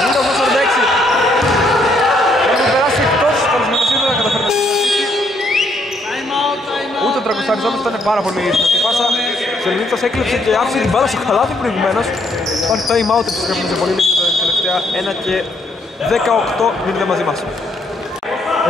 58-46. Έχουν περάσει εκτός της καλεσμένωσής δεν θα καταφέρει να συμμετασχίσει. Ούτε ο Τραγκοστάρης όμως ήταν πάρα πολύ δυνατή πάσα. Ο Ζερνίτας έκλεψε και άφησε την μπάλα στο καλάθι προηγουμένως. Υπάρχει time out, επιστρέφουμε σε πολύ λίγο τα τελευταία 1 και 18 μείνετε μαζί μας.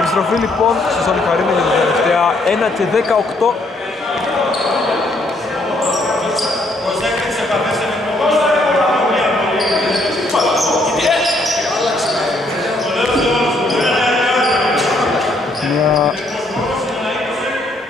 Επιστροφή λοιπόν στο Σόνι Χαρίνα για την τελευταία 1 και 18.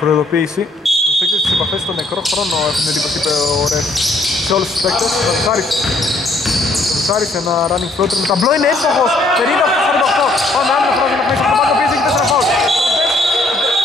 Προειδοποίηση. Προσέξτε τις επαφές στο νεκρό χρόνο έχουν εντύπωση είπε ο Ρεφ σε όλους τους παίκτες. Σάρις. Σάρις ένα running floater με ταμπλό είναι εύστοχος. 50-48. Πάμε άμυνα φράζω να παίξει το μάγκο πίεση έχει 4 φάουλ.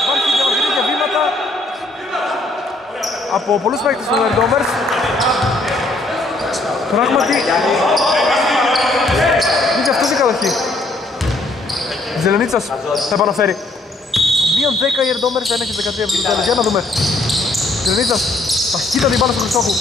Υπάρχει διαμαρτυρία για βήματα από πολλούς παίκτες των Ερντόμερς. Πράγματι είναι και αυτός η κατοχή. Ζελενίτσας θα επαναφέρει. Μείον 10 οι Ερντόμερς, 1 και 13 από το τέλος. Για να δούμε. Ζελενίτσας, ταχύτητα την μπάλα στο Χρυσόχου.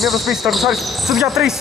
Μια προσπίση, Τραγκουσάρης, στο για 3.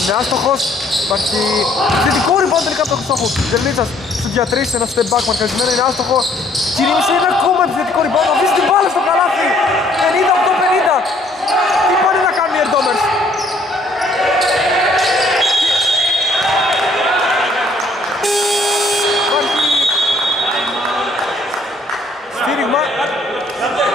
Είναι άστοχος, υπάρχει θετικό rebound τελικά από τον Χρυσόχου. Ζελνίτσας στο για 3, ένα step back μαρκαρισμένο, είναι άστοχο. Κυρίμησε ένα ακόμα επιθετικό rebound, αφήσει την μπάλα στο καλάθι. 58-50. Τι πάνε να κάνουν οι Ερντόμερς. Υπάρχει στήριγμα.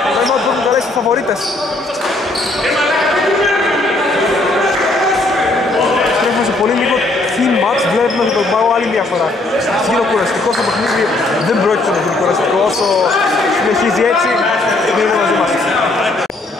Το time out που έχουν καλέσει οι φαβορίτες. Τρέχουμε σε πολύ λίγο team match, βλέπουμε ότι τον πάω άλλη μια φορά. Γύρω κουραστικό στο παιχνίδι. Δεν πρόκειται να γίνει κουραστικό. Όσο συνεχίζει έτσι μείνουμε μαζί μας.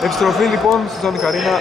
Επιστροφή λοιπόν στη Ζώνη Καρίνα.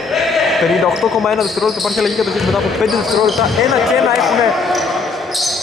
58,1 δευτερόλεπτα. Υπάρχει αλλαγή κατοχής μετά από 5 δευτερόλεπτα. 1 και 1 έχουν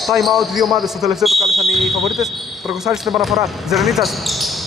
time out δύο ομάδες. Στο τελευταίο το κάλεσαν οι φαβορίτες. Τροκοσάρης στην επαναφορά. Ζερενίτσας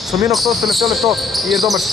στο μήνο 8 στο τελευταίο λεπτό. Οι Ερντόμερς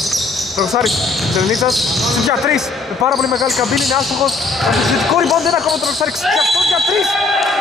Τροκοσάρης, Ζερενίτσας στους για 3 με πάρα πολύ μεγάλη καμπίνη είναι άστοχος. Αντιθετικό rebound ένα ακόμα Τροκοσάρης και αυτό για 3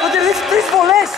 θα κερδίσει 3 βολές.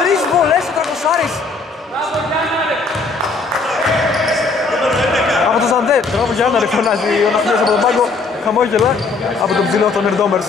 3 βολές ο Τροκοσάρης από το Ζαντέ, μπράβο Γιάννα ρε φωνάζει. Ο Ναχλίας από τον πάγκο. Χαμόγελα. Από τον ψηλό των Ερντόμερς.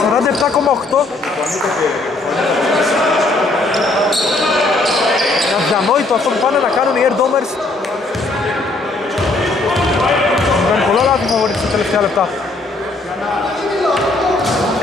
47,8 είναι αδιανόητο αυτό που πάνε να κάνουν οι Ερντόμερς Κάνει πολλά λάθη φαβορίτες στα τελευταία λεπτά.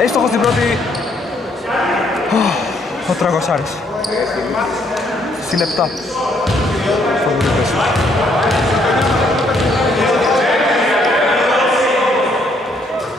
Έστοχος στην πρώτη. Ο Τραγωσάρης. Στην 7 φαβορίτες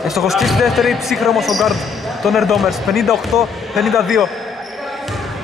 Έστοχος και στη δεύτερη ψύχρωμος ο γκάρντ των Ερντόμερς 58-52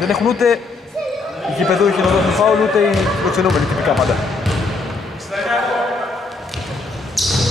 Δεν έχουν ούτε οι γηπεδούχοι να δώσουν φάουλ ούτε οι προξενούμενοι τυπικά πάντα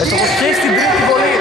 Έστοχος και στην τρίτη βολή.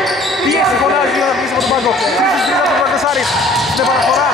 Πίεση φωνάζει για να πείσει από τον πάγκο. Τρίτη τρίτη από τον Παγκοσάρης Στην επαναφορά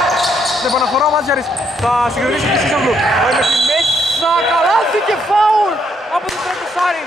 Στην επαναφορά ο Μάτζιαρης. Θα συγκροτήσει τη Σίσογλου Ο Εμεχή μέσα. Καλάθι και φάουλ από τον Παγκοσάρη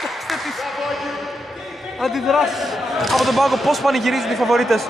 Κοιτάξτε τις αντιδράσεις από τον πάγκο. Πώς πανηγυρίζουν οι φαβορίτες.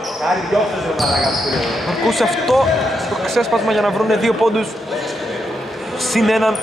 Αρκούσε αυτό το ξέσπασμα για να βρουν δύο πόντους συν έναν.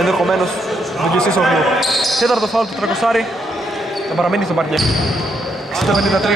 Ενδεχομένως τον Κεσίσογλου. Τέταρτο φάουλ του Τρακοσάρη. Θα παραμείνει στο παρκέ. 60-53.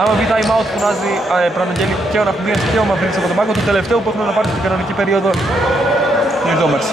Άμα βγει time out που φωνάζει ε, Πρανογγέλη και ο Ναυπλίας και ο Μαυρίδης από τον πάγκο, το τελευταίο που έχουν να πάρει στην κανονική περίοδο είναι οι Δόμερς.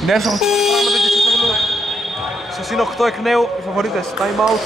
Είναι εύστοχος του πράγματος και Κεσίσογλου. Στο συν 8 εκ νέου οι φαβορίτες. Time out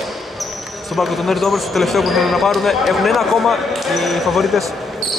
στον πάγκο των Nerd Overs, το τελευταίο που θέλουν να πάρουν. Έχουν ένα ακόμα οι φαβορίτες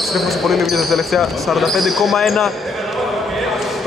στρέφουν σε πολύ λίγο για τα τελευταία 45,1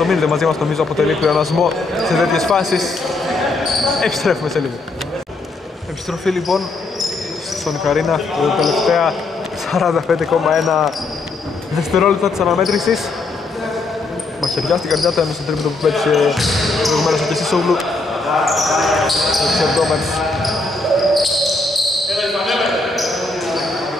το μήνυμα μαζί μας νομίζω αποτελεί πλεονασμό σε τέτοιες φάσεις. Επιστρέφουμε σε λίγο. Επιστροφή λοιπόν στον Καρίνα τα τελευταία 45,1 δευτερόλεπτα της αναμέτρησης. Μαχαιριά στην καρδιά του στο τρίποντο που πέτυχε προηγουμένως ο Κεσίσογλου. Ο Ξερντόμερς.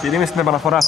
Κυρίμη στην επαναφορά.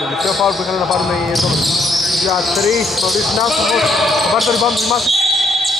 Το τελευταίο φάουλ που είχαν να πάρουν οι Ερδόμερς. Για τρεις, νωρίς είναι άστοχος. Θα πάρει το rebound του Δημάσης.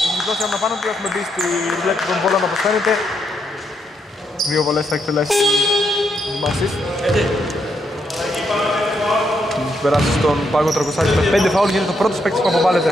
Έχει δώσει ένα πάνω του, έχουμε μπει στη ρουλέτη των βόλων όπως φαίνεται. Δύο βολές θα εκτελέσει ο Δημάσης. Έχει περάσεις στον Πάγο Τρακοσάκη με πέντε φάουλ, γίνεται το πρώτος παίκτης που αποβάλλεται.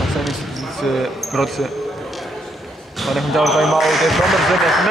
Βασένης της ε, ρώτησε αν έχουν κι άλλο time out οι Bromers, δεν έχουν.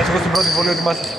Έσχος στην πρώτη βολή ο Δημάσης.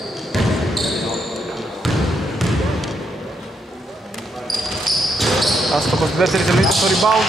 Άστοχος στη δεύτερη τελείωση στο rebound.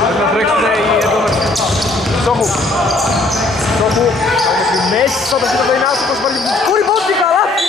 Πρέπει να τρέξουν οι Bromers. Σόχου. Σόχου. Μέχρι μέσα το σύντατο είναι άστοχος. Υπάρχει δικό rebound και καλάθι.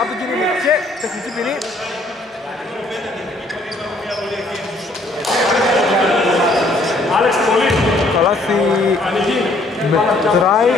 Από τον κύριο και τεχνική ποινή. Καλάθι μετράει.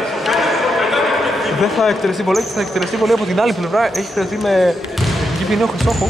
Δεν θα εκτελεστεί πολύ, θα εκτελεστεί πολύ από την άλλη πλευρά. Έχει εκτελεστεί με τεχνική ποινή ο Χρυσόχου.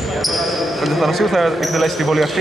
Ο Θανασίου θα εκτελέσει τη βολή αυτή.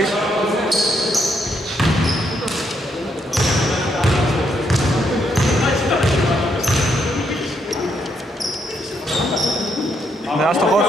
Είναι άστοχος.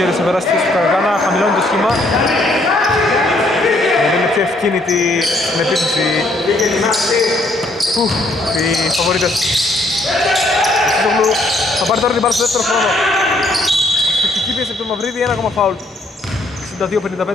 Ατζίρι σε περάσει στο Καρακάνα, χαμηλώνει το σχήμα. Να είναι πιο ευκίνητη στην επίθεση. Ουφ, οι φαβορίτες. Ο Σίτογλου θα πάρει τώρα την πάρει στο δεύτερο χρόνο. Σπεκτική πίεση από τον Μαυρίδη, ένα ακόμα φάουλ.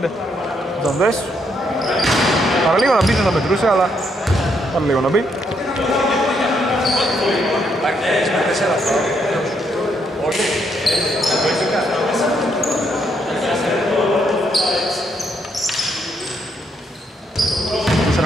62-55. Δανδές. Παραλίγο να μπει δεν θα μετρούσε, αλλά παραλίγο να μπει.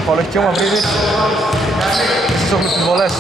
Τέσσερα φάουλ έχει και ο Μαυρίδης. Εσείς έχουμε τις βολές.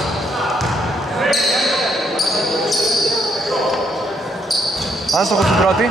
Άστοχος στην πρώτη.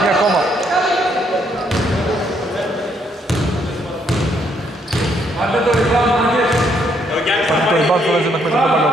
Μία ακόμα. Πάρτε το rebound το Legend με τον Παπαλό.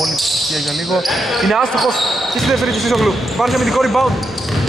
Όλη ψυχία για λίγο. Είναι άστοχος και στη δεύτερη της Ισογλου. Υπάρχει αμυντικό rebound.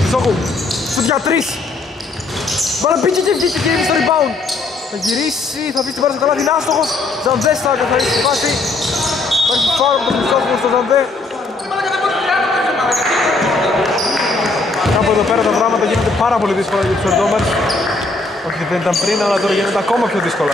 Ισόγου. Σουτ για τρεις. Μπαλά πήγε και βγήκε και είναι στο rebound. Θα γυρίσει, θα αφήσει την πάρα στο καλά, είναι άστοχος. Ζανδές θα καθαρίσει τη φάση. Υπάρχει φάρο από τον Χριστόφωνο στο Ζανδέ. Κάπου εδώ πέρα τα πράγματα γίνονται πάρα πολύ δύσκολα για τους Ερντόμερς. Όχι δεν ήταν πριν, αλλά τώρα γίνονται ακόμα πιο δύσκολα.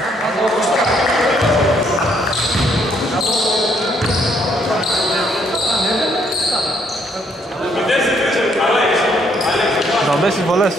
Ζανδές στις βολές.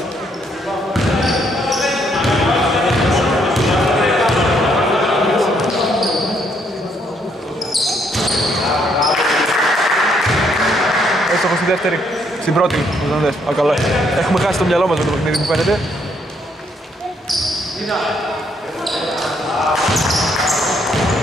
Έστοχο στη δεύτερη, στην πρώτη, ο Ζανδές. Α, καλά. Έχουμε χάσει το μυαλό μας με το παιχνίδι που φαίνεται.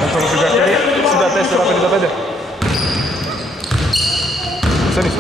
Έστοχο στην δεύτερη, 64-55. Σένις.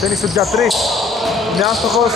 Σένις στο για τρεις. Είναι άστοχος.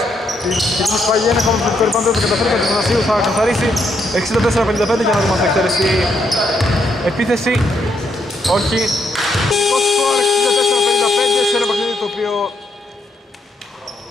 Η Τιμή πάει ένα ακόμα στο περιπάνω του καταφέρει και του Θανασίου θα καθαρίσει 64-55 για να δούμε αν θα εκτελέσει επίθεση. Όχι. Το σκορ 64-55 σε ένα παιχνίδι το οποίο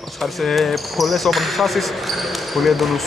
μας χάρισε πολλές όμορφες φάσεις, πολύ, έντονους,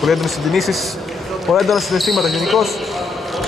πολύ έντονες συγκινήσεις, πολλά έντονα συναισθήματα γενικώς.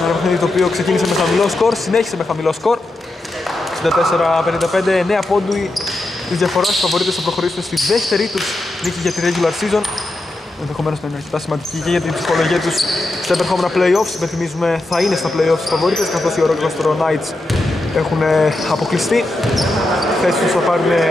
Ένα παιχνίδι το οποίο ξεκίνησε με χαμηλό σκορ, συνέχισε με χαμηλό σκορ. 64-55, 9 πόντου τη διαφορά. Οι φαβορίτες θα προχωρήσουν στη δεύτερη τους νίκη για τη regular season. Ενδεχομένως να είναι αρκετά σημαντική και για την ψυχολογία τους στα επερχόμενα playoffs. Υπενθυμίζουμε θα είναι στα playoffs οι φαβορίτες καθώς οι Orlando Knights έχουν ε, αποκλειστεί. Θέση τους θα πάρουν ε,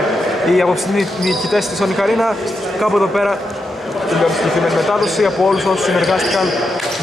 οι απόψινοι νικητές της Sonic Arena. Κάπου εδώ πέρα τελειώνει η συγκεκριμένη μετάδοση από όλους όσους συνεργάστηκαν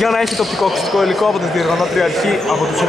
για να έχει το οπτικό ακουστικό υλικό από την διοργανώτρια αρχή, από, τους,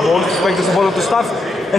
από όλους τους παίκτες, από όλο το staff.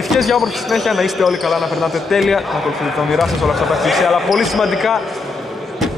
Ευχές για όμορφη συνέχεια, να είστε όλοι καλά, να περνάτε τέλεια, να ακολουθείτε τα όνειρά σας, όλα αυτά τα κλεισέ, αλλά πολύ σημαντικά,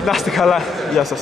να είστε καλά. Γεια σας.